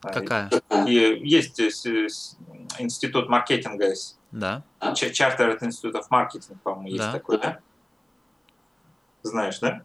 Какая? И есть институт маркетинга. Да. Chartered Institute of Marketing, по-моему, есть да. такой, да? Знаешь, да?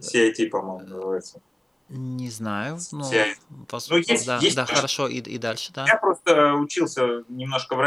CIT, по-моему, называется. Не знаю, но CIT. Пос... ну есть, да, есть да, хорошо, и, и дальше, да. Я просто учился немножко в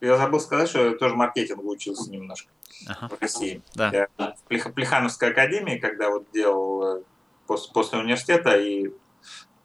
я забыл сказать, что я тоже маркетингу учился немножко ага. в России. Да. Я в Плехановской академии, когда вот делал э, после, после университета и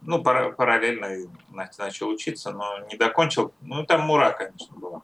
ну, параллельно начал учиться, но не докончил. Ну, там мура, конечно, была.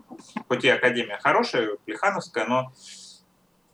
Хоть и академия хорошая, Плехановская, но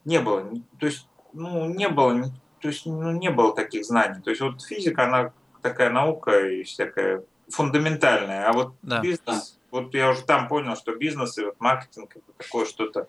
не было. То есть, ну, не было, то есть, ну, не было таких знаний. То есть, вот физика, она такая наука и всякая фундаментальная, а вот да. бизнес вот я уже там понял, что бизнес и вот маркетинг это такое что-то,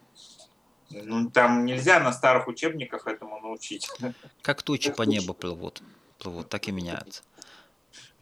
ну там нельзя на старых учебниках этому научить. Как тучи по небу плывут, плывут, так и меняются.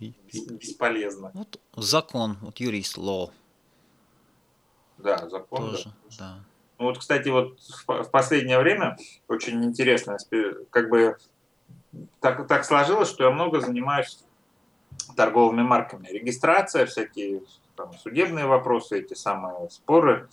Бесполезно. Вот закон, вот юрист, law. Да, закон. Тоже, да. да. Ну вот, кстати, вот в последнее время очень интересно, как бы так, так сложилось, что я много занимаюсь торговыми марками. Регистрация, всякие там, судебные вопросы, эти самые споры.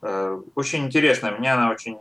Э, очень интересно, меня она очень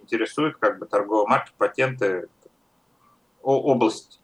интересует, как бы торговые марки, патенты, область.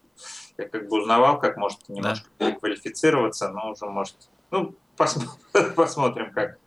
Я как бы узнавал, как может немножко да. квалифицироваться, но уже может... Ну, посмотрим, как.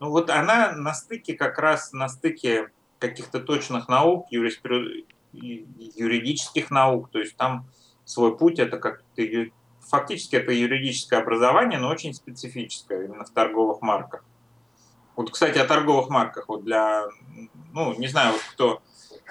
Ну вот она на стыке, как раз на стыке каких-то точных наук, юридических наук, то есть там свой путь, это как ты фактически это юридическое образование, но очень специфическое именно в торговых марках. Вот, кстати, о торговых марках. Вот для, ну, не знаю, вот кто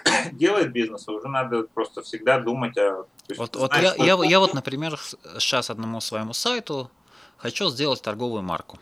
делает бизнес, уже надо просто всегда думать о... Есть, вот, вот я, я, я вот, например, сейчас одному своему сайту хочу сделать торговую марку.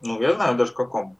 Ну, я знаю даже какому.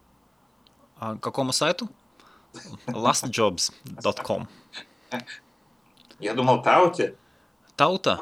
А какому сайту? lastjobs.com Я думал, Тауте. Таута?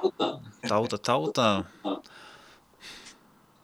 Таута, Таута.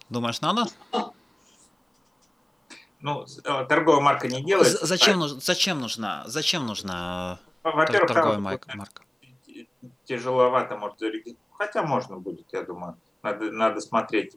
Думаешь, надо? Ну, э, торговая марка не делает. Зачем, нуж, зачем нужна? Зачем нужна Во-первых, торговая марка? марка? Тяжеловато, может, хотя можно будет, я думаю. Надо, надо смотреть.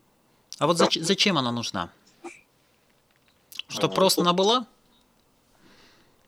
А вот зач, зачем она нужна? Что ну, просто она была?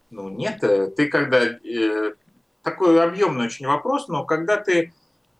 Ну нет, э, ты когда э, такой объемный очень вопрос, но когда ты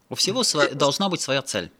у всего своя, должна быть своя цель.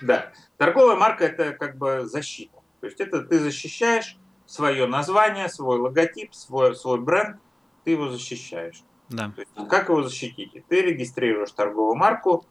Да. Торговая марка – это как бы защита. То есть это ты защищаешь свое название, свой логотип, свой, свой бренд, ты его защищаешь. Да. То есть, как его защитить? Ты регистрируешь торговую марку,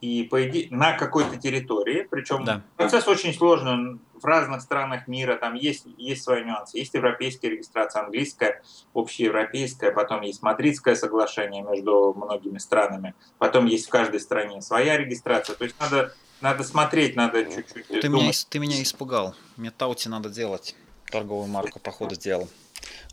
и по идее, на какой-то территории, причем да. процесс очень сложный, в разных странах мира, там есть, есть свои нюансы. Есть европейская регистрация, английская, общеевропейская, потом есть мадридское соглашение между многими странами, потом есть в каждой стране своя регистрация. То есть надо, надо смотреть, надо чуть-чуть ты думать. Меня, ты меня испугал. Мне Таути надо делать, торговую марку по ходу дела.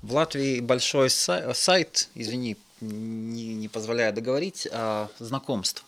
В Латвии большой сайт, извини, не, не позволяет договорить, а, знакомств.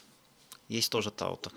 Есть тоже Таута.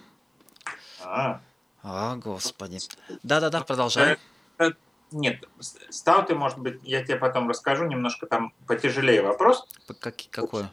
А, а, господи. Да-да-да, продолжай. Э, э, нет, стауты, может быть, я тебе потом расскажу, немножко там потяжелее вопрос. Как, какой?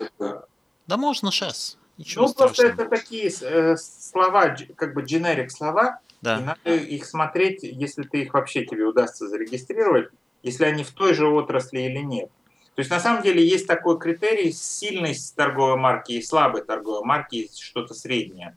Да можно сейчас. Ничего ну, страшного. просто это такие э, слова, как бы generic слова, да. и надо их смотреть, если ты их вообще тебе удастся зарегистрировать, если они в той же отрасли или нет. То есть на самом деле есть такой критерий сильной торговой марки и слабой торговой марки, есть что-то среднее.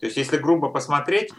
То есть, если грубо посмотреть,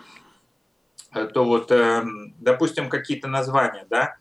э, то вот, эм, допустим, какие-то названия, да,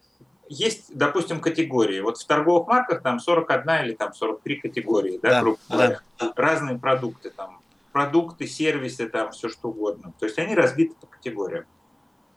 есть, допустим, категории. Вот в торговых марках там 41 или там 43 категории, да, да грубо говоря. Да. Разные продукты там, продукты, сервисы, там все что угодно. То есть они разбиты по категориям.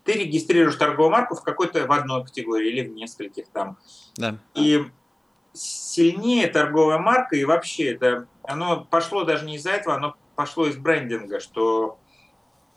Ты регистрируешь торговую марку в какой-то в одной категории или в нескольких там. Да. И сильнее торговая марка и вообще это оно пошло даже не из-за этого, оно пошло из брендинга, что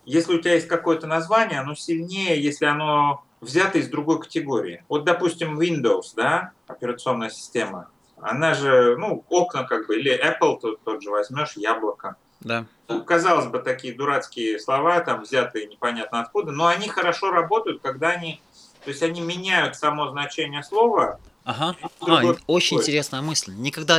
если у тебя есть какое-то название, оно сильнее, если оно взято из другой категории. Вот, допустим, Windows, да, операционная система, она же, ну, окна как бы, или Apple тот, тот же возьмешь, яблоко. Да. Ну, казалось бы, такие дурацкие слова, там, взятые непонятно откуда, но они хорошо работают, когда они, то есть они меняют само значение слова. Ага, а, очень интересная мысль. Никогда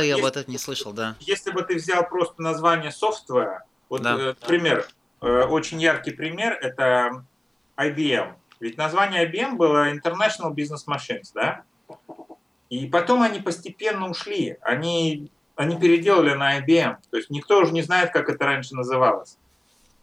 я если, об этом не слышал, да. Если бы ты взял просто название софтвера, вот, да. э, пример, э, очень яркий пример, это IBM. Ведь название IBM было International Business Machines, да? И потом они постепенно ушли. Они, они переделали на IBM. То есть никто уже не знает, как это раньше называлось.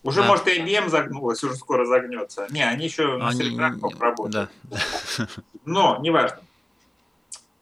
Уже, да. может, IBM загнулась, уже скоро загнется. Не, они еще на Селеграфов работают. Да. Но, неважно.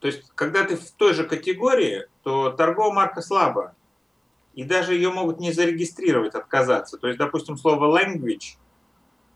То есть, когда ты в той же категории, то торговая марка слабая. И даже ее могут не зарегистрировать, отказаться. То есть, допустим, слово language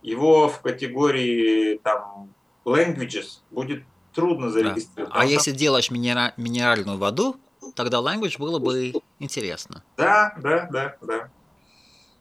его в категории там languages будет трудно зарегистрировать. Да. А если делаешь минера... минеральную воду, тогда language было бы интересно. Да, да, да, да.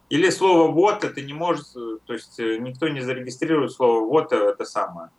Или слово вот это не может, то есть э, никто не зарегистрирует слово вот это самое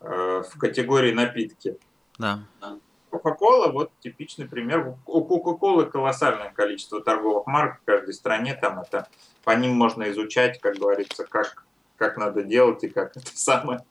э, в категории напитки. Да. Кока-кола, вот типичный пример. У Кока-колы колоссальное количество торговых марок в каждой стране, там это по ним можно изучать, как говорится, как как надо делать и как это самое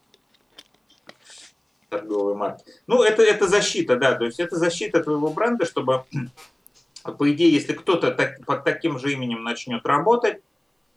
торговые марки. Ну, это, это защита, да, то есть это защита твоего бренда, чтобы, по идее, если кто-то так, под таким же именем начнет работать,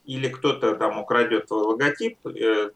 или кто-то там украдет твой логотип, э,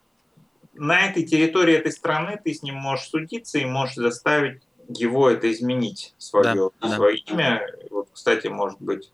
на этой территории этой страны ты с ним можешь судиться и можешь заставить его это изменить, свое, да, свое да. имя. Вот, кстати, может быть,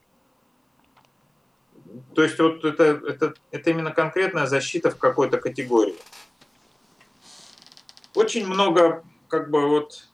то есть вот это, это, это именно конкретная защита в какой-то категории. Очень много, как бы вот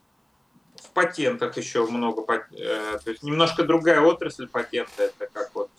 в патентах еще много, э, то есть немножко другая отрасль патента, это как вот,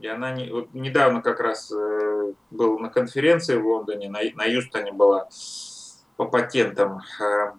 и она не, вот недавно как раз э, был на конференции в Лондоне, на, на Юстоне была по патентам э,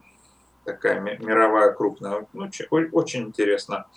такая мировая крупная, ну, очень интересно.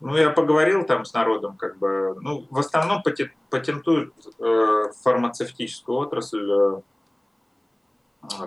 Ну, я поговорил там с народом, как бы, ну, в основном патентуют э, фармацевтическую отрасль, э,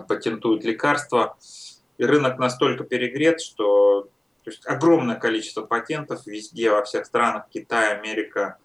патентуют лекарства, и рынок настолько перегрет, что то есть огромное количество патентов везде, во всех странах, Китай, Америка.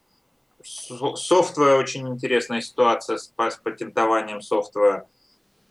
Софтвер очень интересная ситуация с, с патентованием софтвера.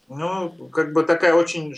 Ну, как бы такая очень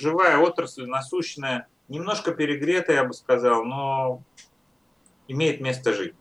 живая отрасль, насущная, немножко перегретая, я бы сказал, но имеет место жить.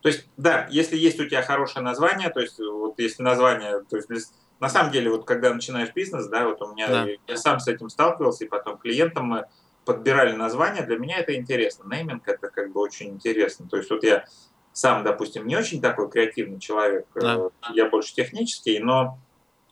То есть, да, если есть у тебя хорошее название, то есть, вот если название, то есть, на самом деле, вот когда начинаешь бизнес, да, вот у меня, да. я сам с этим сталкивался, и потом клиентам мы подбирали название, для меня это интересно. Нейминг это как бы очень интересно. То есть, вот я сам, допустим, не очень такой креативный человек, да. Э, я больше технический, но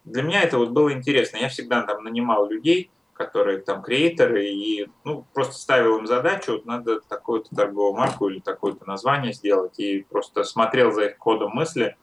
для меня это вот было интересно. Я всегда там нанимал людей, которые там креаторы, и ну, просто ставил им задачу, вот надо такую-то торговую марку или такое-то название сделать, и просто смотрел за их кодом мысли.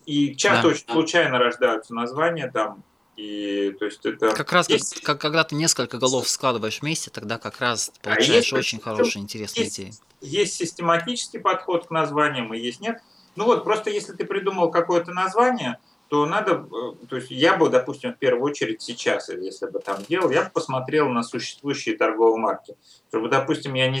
И часто да. очень случайно рождаются названия там, и то есть это... Как раз есть... как, когда ты несколько голов складываешь вместе, тогда как раз а получаешь а есть, очень хорошие, интересные есть, идеи. Есть систематический подход к названиям, и есть нет. Ну вот, просто если ты придумал какое-то название, то надо, э, то есть я бы, допустим, в первую очередь сейчас, если бы там делал, я бы посмотрел на существующие торговые марки. Чтобы, допустим, я не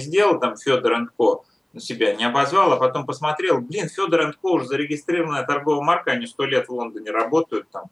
сделал там Федор Ко на себя, не обозвал, а потом посмотрел, блин, Федор Ко уже зарегистрированная торговая марка, они сто лет в Лондоне работают там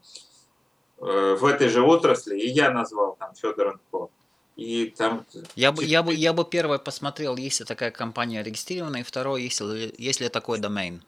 в этой же отрасли, и я назвал там Федор Ко. И там... Я бы, я, бы, я бы первое посмотрел, если такая компания регистрирована, и второе, если, если такой домен.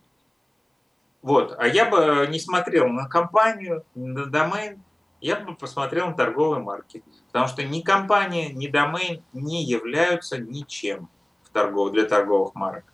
Вот. А я бы не смотрел на компанию, на домен, я бы посмотрел на торговые марки. Потому что ни компания, ни домен не являются ничем в торгов, для торговых марок.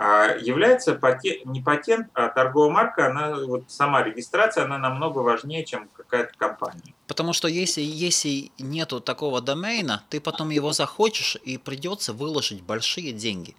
А является патент, не патент, а торговая марка, она вот сама регистрация, она намного важнее, чем какая-то компания. Потому что если, если нету такого домена, ты потом его захочешь и придется выложить большие деньги.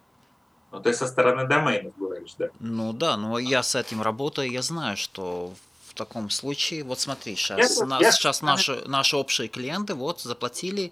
Ну, ты со стороны доменов говоришь, да? Ну да, но я с этим работаю, я знаю, что в таком случае, вот смотри, сейчас, я, нас, я, сейчас наши, наши общие клиенты вот заплатили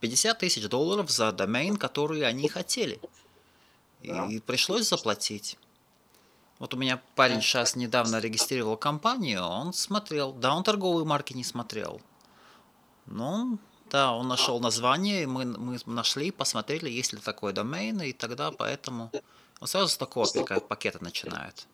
50 тысяч долларов за домен, который они хотели. И пришлось заплатить. Вот у меня парень сейчас недавно регистрировал компанию, он смотрел, да, он торговые марки не смотрел. Ну, да, он нашел название, мы, мы нашли, посмотрели, есть ли такой домен, и тогда поэтому он сразу с такого пакета начинает.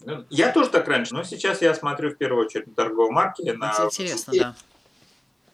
Ну, я тоже так раньше, но сейчас я смотрю в первую очередь на торговые марки, на, интересно, да.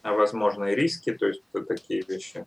на возможные риски, то есть такие вещи.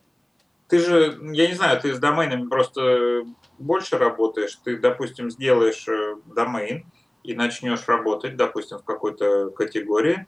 Ты же, я не знаю, ты с доменами просто больше работаешь. Ты, допустим, сделаешь э, домен и начнешь работать, допустим, в какой-то категории,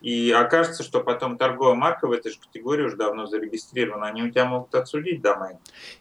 и окажется, что потом торговая марка в этой же категории уже давно зарегистрирована. Они у тебя могут отсудить домен.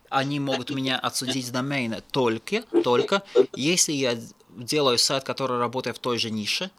Они могут меня отсудить домен только, только если я делаю сайт, который работает в той же нише,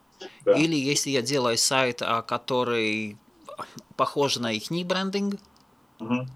да. или если я делаю сайт, а, который похож на их брендинг, угу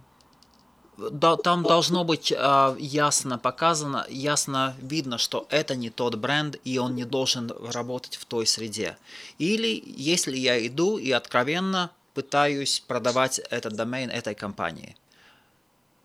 да, там должно быть э, ясно показано, ясно видно, что это не тот бренд, и он не должен работать в той среде. Или если я иду и откровенно пытаюсь продавать этот домен этой компании.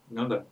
Ну да.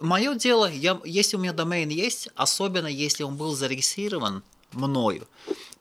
Мое дело, я, если у меня домен есть, особенно если он был зарегистрирован мною,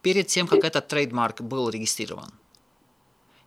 перед тем, как этот trademark был регистрирован.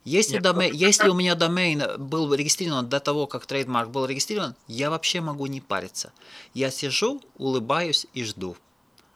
Если, Нет, домен, если у меня домен был регистрирован до того, как trademark был регистрирован, я вообще могу не париться. Я сижу, улыбаюсь и жду.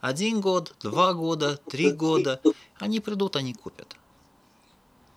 Один год, два года, три года. Они придут, они купят.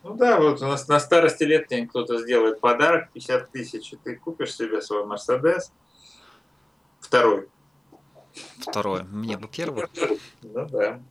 Ну да, вот у нас на старости лет тебе кто-то сделает подарок 50 тысяч, и ты купишь себе свой Мерседес. Второй. Второй. Мне бы первый. Ну да.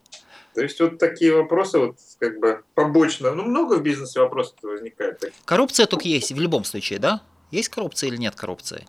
То есть вот такие вопросы вот как бы побочно. Ну, много в бизнесе вопросов возникает. Коррупция только есть в любом случае, да? Есть коррупция или нет коррупции?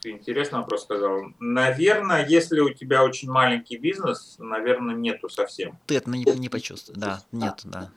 Ты интересный вопрос сказал. Наверное, если у тебя очень маленький бизнес, наверное, нету совсем. Ты это не, не почувствуешь. Да, нет, да.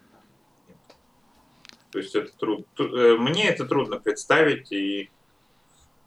То есть это трудно. Э, мне это трудно представить, и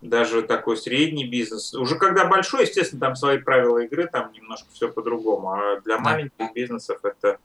даже такой средний бизнес. Уже когда большой, естественно, там свои правила игры, там немножко все по-другому. А для маленьких бизнесов это,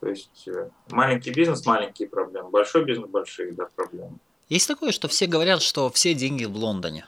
то есть э, маленький бизнес, маленькие проблемы, большой бизнес, большие да, проблемы. Есть такое, что все говорят, что все деньги в Лондоне.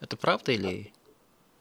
Это правда или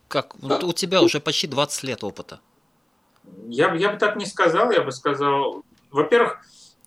как? Вот у тебя уже почти 20 лет опыта. Я, я бы так не сказал, я бы сказал, во-первых,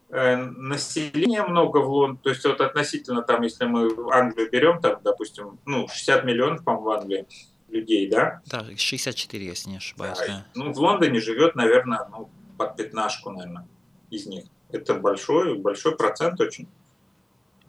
населения много в Лондоне, то есть вот относительно там, если мы Англию берем, там, допустим, ну, 60 миллионов, по в Англии людей, да? Да, 64, если не ошибаюсь. Да. Да. Ну, в Лондоне живет, наверное, ну, под пятнашку, наверное, из них. Это большой, большой процент очень.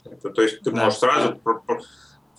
Это, то есть ты да. можешь сразу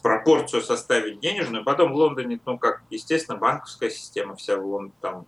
пропорцию составить денежную. Потом в Лондоне, ну, как, естественно, банковская система вся в Лондоне, там,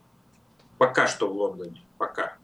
пока что в Лондоне, пока.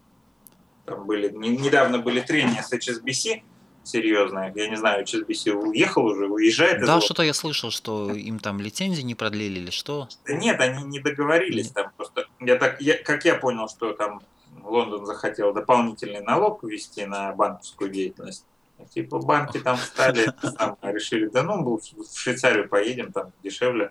Там были, недавно были трения с HSBC, серьезные. Я не знаю, HSBC уехал уже, уезжает. Да, что-то я слышал, что им там лицензии не продлили или что? Да нет, они не договорились. Там просто, я так, я, как я понял, что там Лондон захотел дополнительный налог ввести на банковскую деятельность. Типа банки там встали, там, решили, да ну, в Швейцарию поедем, там дешевле.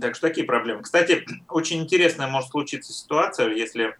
Так что такие проблемы. Кстати, очень интересная может случиться ситуация, если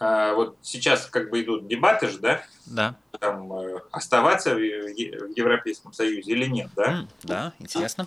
вот сейчас как бы идут дебаты же, да? Да. Там, э, оставаться в Европейском Союзе или нет, да? да, интересно.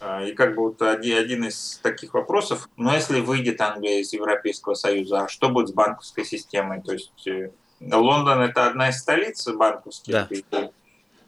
А, и как бы вот один, из таких вопросов, ну если выйдет Англия из Европейского Союза, а что будет с банковской системой? То есть э, Лондон это одна из столиц банковских. Да.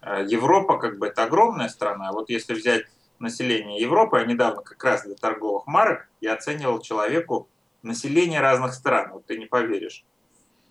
А, Европа как бы это огромная страна. Вот если взять население Европы, я недавно как раз для торговых марок я оценивал человеку население разных стран, вот ты не поверишь.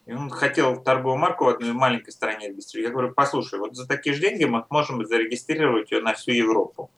И он хотел торговую марку в одной маленькой стране регистрировать. Я говорю, послушай, вот за такие же деньги мы можем зарегистрировать ее на всю Европу.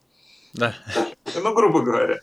Да. Ну, грубо говоря.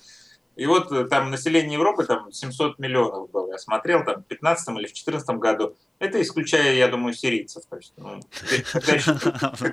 И вот э, там население Европы там 700 миллионов было. Я смотрел там в 15 или в 14 году. Это исключая, я думаю, сирийцев. Ну,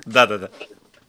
да, да, да.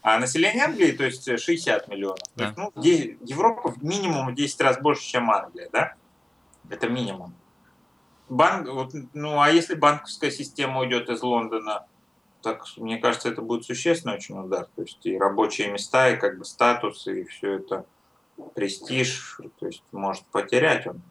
А население Англии, то есть 60 миллионов. Да. То есть, ну, Европа минимум в 10 раз больше, чем Англия, да? Это минимум. Банк, вот, ну а если банковская система уйдет из Лондона, так мне кажется, это будет существенный очень удар. То есть и рабочие места, и как бы статус, и все это престиж, то есть может потерять он.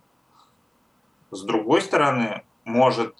С другой стороны, может...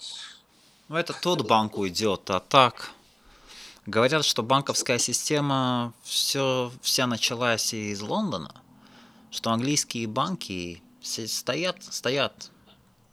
Ну это тот банк уйдет, а так... Говорят, что банковская система все, вся началась из Лондона, что английские банки стоят, стоят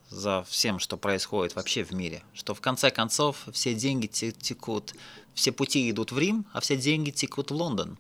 за всем, что происходит вообще в мире, что в конце концов все деньги текут, все пути идут в Рим, а все деньги текут в Лондон.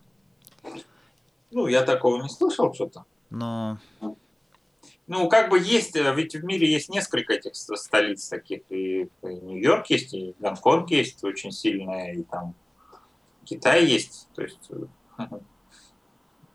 Ну, я такого не слышал что-то. Но... Ну, как бы есть, э, ведь в мире есть несколько этих столиц таких, и, и Нью-Йорк есть, и Гонконг есть очень сильная, и там Китай есть, то есть, э,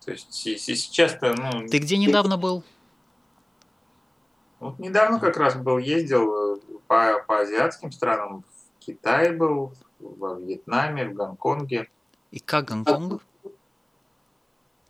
то есть сейчас-то, ну... Ты где недавно был? Вот недавно как раз был, ездил э, по, по азиатским странам, в Китае был, во Вьетнаме, в Гонконге. И как Гонконг?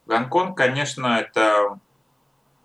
Гонконг, конечно, это...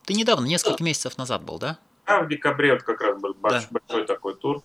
Ты недавно, несколько месяцев назад был, да? Да, в декабре вот как раз был большой, да. большой такой тур.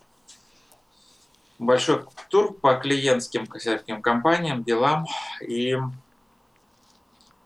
Большой тур по клиентским всяким компаниям, делам. И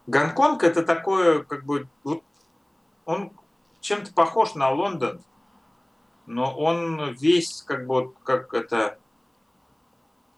Гонконг это такое, как бы, он чем-то похож на Лондон, но он весь, как бы, вот, как это,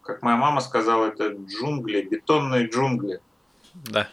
как моя мама сказала, это джунгли, бетонные джунгли. Да.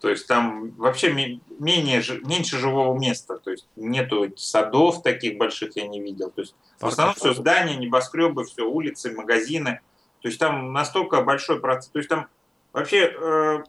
То есть там вообще менее, меньше живого места, то есть нету садов таких больших я не видел. То есть в основном все здания, небоскребы, все улицы, магазины. То есть там настолько большой процесс. То есть там вообще э,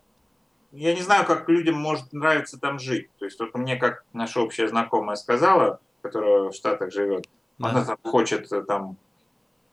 я не знаю, как людям может нравиться там жить. То есть вот мне, как наша общая знакомая сказала, которая в Штатах живет, да. она там хочет э, там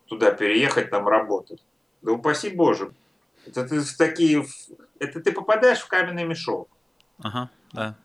туда переехать, там работать. Да упаси Боже. Это ты в такие, это ты попадаешь в каменный мешок. Ага, да.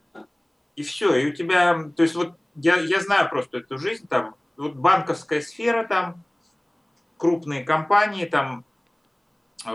И все, и у тебя, то есть вот я, я знаю просто эту жизнь там, вот банковская сфера там, крупные компании там,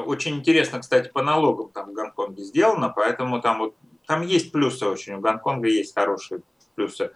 очень интересно, кстати, по налогам там в Гонконге сделано, поэтому там вот там есть плюсы очень, у Гонконга есть хорошие плюсы.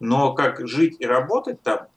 Но как жить и работать там,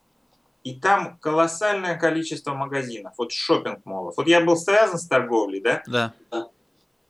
и там колоссальное количество магазинов, вот шопинг-молов. Вот я был связан с торговлей, да? Да.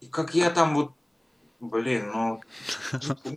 И как я там вот, блин, ну,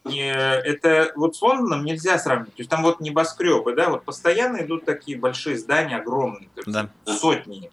не, это вот с Лондоном нельзя сравнить. То есть там вот небоскребы, да, вот постоянно идут такие большие здания, огромные, да. сотни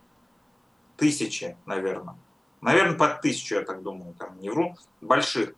тысячи, наверное. Наверное, под тысячу, я так думаю, там не вру, больших.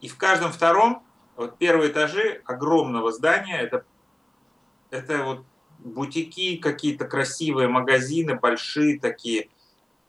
И в каждом втором, вот первые этажи огромного здания, это, это вот бутики, какие-то красивые магазины, большие такие.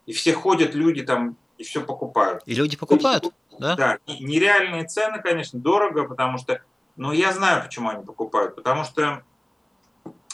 И все ходят люди там и все покупают. И люди покупают, да? Да, нереальные цены, конечно, дорого, потому что, но я знаю, почему они покупают, потому что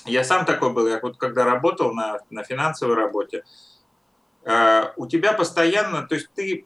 я сам такой был, я вот когда работал на, на финансовой работе, у тебя постоянно, то есть ты,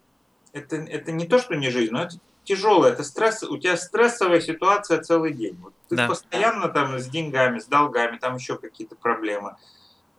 это, это не то, что не жизнь, но это тяжело, это стресс, у тебя стрессовая ситуация целый день. Вот ты да. постоянно там с деньгами, с долгами, там еще какие-то проблемы.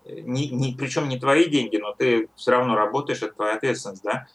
Не, не, причем не твои деньги, но ты все равно работаешь, это твоя ответственность, да.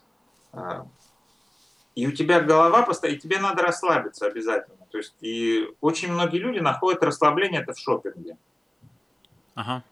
Э, и у тебя голова постоянно, и тебе надо расслабиться обязательно. То есть и очень многие люди находят расслабление это в шопинге. Ага.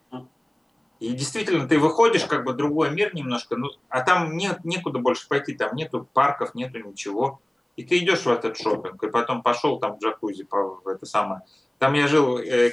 И действительно, ты выходишь, как бы другой мир немножко, ну, а там нет, некуда больше пойти, там нету парков, нету ничего. И ты идешь в этот шопинг, и потом пошел там в джакузи, по, это самое. Там я жил... Э,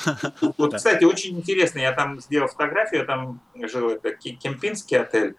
вот, кстати, очень интересно, я там сделал фотографию, я там жил, это кемпинский отель,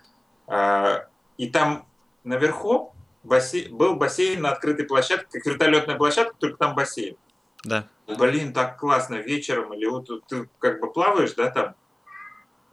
э, и там наверху бассейн, был бассейн на открытой площадке, как вертолетная площадка, только там бассейн. Да. Блин, так классно вечером, или вот ты как бы плаваешь, да, там,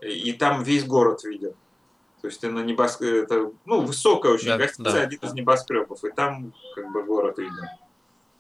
и там весь город виден. То есть ты на небоскребе, это, ну, высокая очень да, гостиница, да. один из небоскребов, и там как бы город виден.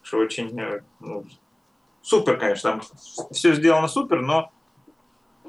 Что очень, э, ну, супер, конечно, там все сделано супер, но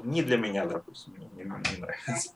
не для меня, допустим, не, не, не нравится.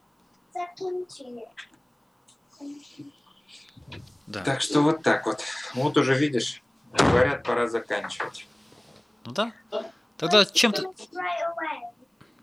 Да. Так что вот так вот. Вот уже видишь, говорят, пора заканчивать. Ну да. Тогда чем-то...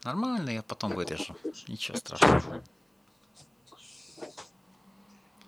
Нормально, я потом вырежу. Ничего страшного.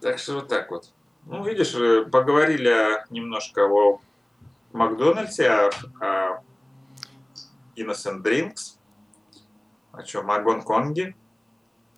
Так что вот так вот. Ну, видишь, э, поговорили немножко о Макдональдсе, о, о Innocent Drinks, о чем, о Гонконге.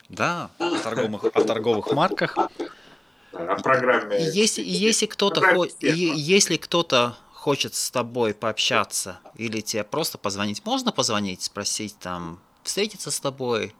Да, о торговых, о торговых марках. О программе. Если, если кто-то хо... если кто-то хочет с тобой пообщаться или тебе просто позвонить, можно позвонить, спросить там, встретиться с тобой,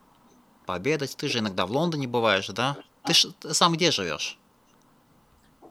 пообедать. Ты же иногда в Лондоне бываешь, да? Ты, ж, ты сам где живешь?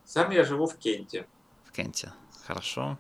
Сам я живу в Кенте. В Кенте. Хорошо.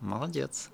Молодец.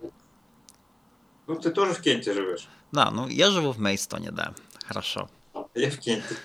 Ну, ты тоже в Кенте живешь? Да, ну я живу в Мейстоне, да. Хорошо. Я в Кенте.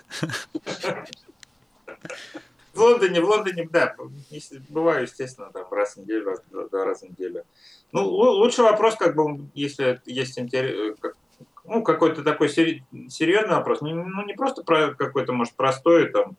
В Лондоне, в Лондоне, да, бываю, естественно, там раз в неделю, раз, два раза в неделю. Ну, лучший вопрос, как бы, если есть интерес, ну, какой-то такой серьезный вопрос, ну, не просто про какой-то, может, простой, там,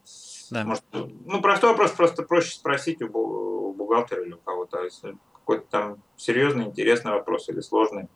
да. может, ну, простой вопрос, просто проще спросить у бухгалтера или у кого-то, а если какой-то там серьезный, интересный вопрос или сложный,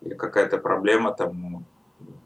или какая-то проблема там, ну,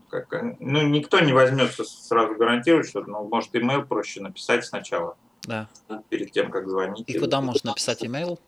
как, ну, никто не возьмется сразу гарантировать, что, ну, может, имейл проще написать сначала. Да. Перед тем, как звонить. И куда можно написать имейл?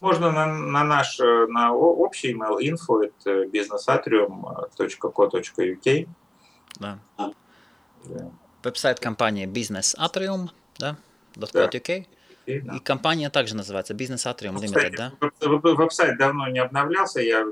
Можно на, на наш э, на общий email info это businessatrium.co.uk. Да. да. Веб-сайт компании Business Atrium, да, .co.uk. Да. И компания также называется Business Atrium Limited, да? Веб-сайт давно не обновлялся, я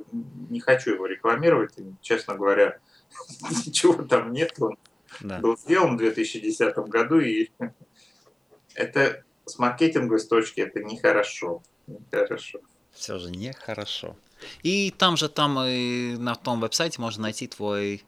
не хочу его рекламировать, честно говоря, ничего там нет. Он да. был сделан в 2010 году, и это с маркетинговой точки это нехорошо. Нехорошо. Все же нехорошо. И там же, там и на том веб-сайте можно найти твой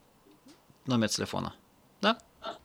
номер телефона. Да?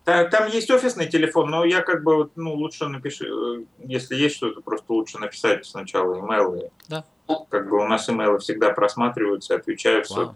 Там есть офисный телефон, но я как бы, ну, лучше напишу, э, если есть что-то, просто лучше написать сначала имейлы. Да. Как бы у нас имейлы всегда просматриваются, отвечают. Все.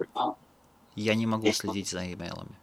Я не могу следить за имейлами.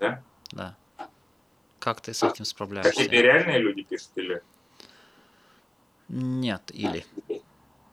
Да? Да. Как ты с этим справляешься? А тебе реальные люди пишут или? Нет, или.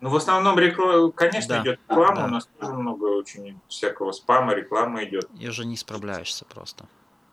Ну, в основном, реклама, конечно, да, идет реклама, да. у нас тоже много очень всякого спама, реклама идет. И уже не справляешься просто.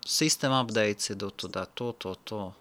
System updates идут туда, то, то, то.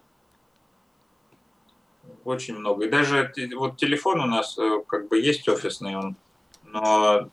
Очень много. И даже вот телефон у нас э, как бы есть офисный, он, но,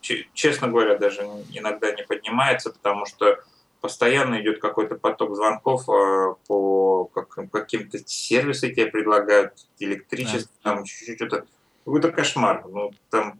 честно говоря, даже иногда не поднимается, потому что постоянно идет какой-то поток звонков э, по как, каким-то сервисам тебе предлагают, электричество, да. там чуть-чуть что-то. Какой-то кошмар. Ну, там,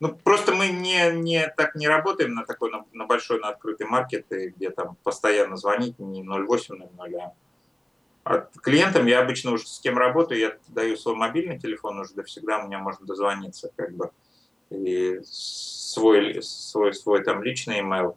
ну, просто мы не, не, так не работаем на такой, на, на большой, на открытый маркет, где там постоянно звонить не 0800, а а клиентам я обычно уже с кем работаю, я даю свой мобильный телефон, уже всегда у меня можно дозвониться, как бы, и свой, свой, свой там личный email.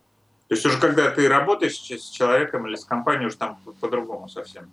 То есть уже когда ты работаешь с человеком или с компанией, уже там по-другому совсем.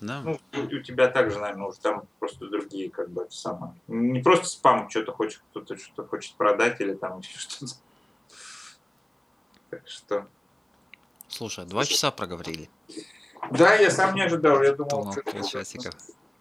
Да. Ну, у тебя также, наверное, уже там просто другие, как бы, это самое. Не просто спам, что-то хочет, кто-то что-то хочет продать или там еще что-то. Так что... Слушай, два часа проговорили. Да, я сам не ожидал. Я думал, думал полчасика.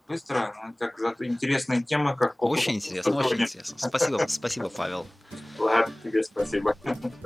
Быстро, ну, так зато интересная тема, как Очень интересно, очень интересно. Спасибо, спасибо, Павел. Ладно, тебе спасибо.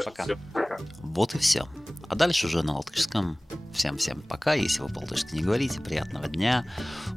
Пока. Все, пока. Вот и все. А дальше уже на латышском. Всем-всем пока, если вы по-латышски не говорите, приятного дня.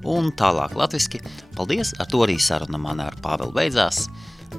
Un tālāk latviski. Paldies, ar to arī saruna man ar Pāvelu beidzās.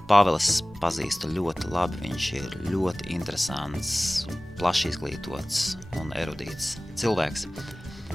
Pāvils pazīstu ļoti labi, viņš ir ļoti interesants, plaši izglītots un erudīts cilvēks.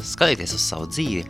Skatieties uz savu dzīvi,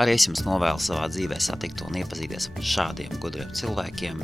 Arī es jums novēlu savā dzīvē satikt un iepazīties ar šādiem gudriem cilvēkiem.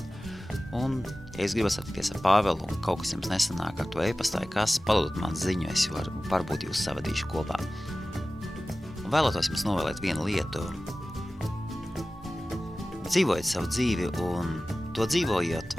Un, ja jūs gribat satikties ar Pāvelu un kaut kas jums nesanāk ar to e-pastā, kas padodot man ziņu, es var, varbūt jūs savadīšu kopā. Un vēlētos jums novēlēt vienu lietu. Dzīvojiet savu dzīvi un to dzīvojot,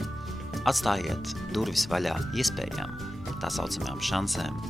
atstājiet durvis vaļā iespējām, tā saucamajām šansēm,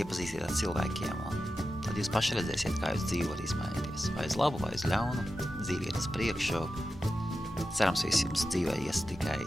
iepazīsiet ar cilvēkiem un jūs paši redzēsiet, kā jūs dzīvo var izmainīties. Vai uz labu, vai uz ļaunu, dzīve iet uz priekšu. Cerams, viss jums dzīvē ies tikai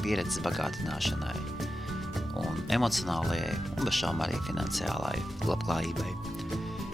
pieredzes bagātināšanai un emocionālajai un bez šām arī finansiālai labklājībai.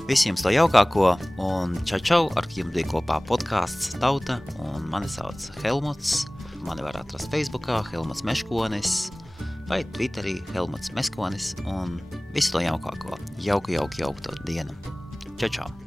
Visiem to jaukāko un čau čau, ar jums bija kopā podkāsts Tauta un mani sauc Helmuts. Mani var atrast Facebookā Helmuts Meškonis vai Twitterī Helmuts Meskonis un Visu to jaukāko. Jauku, jauku, jauku to dienu. Čau, čau!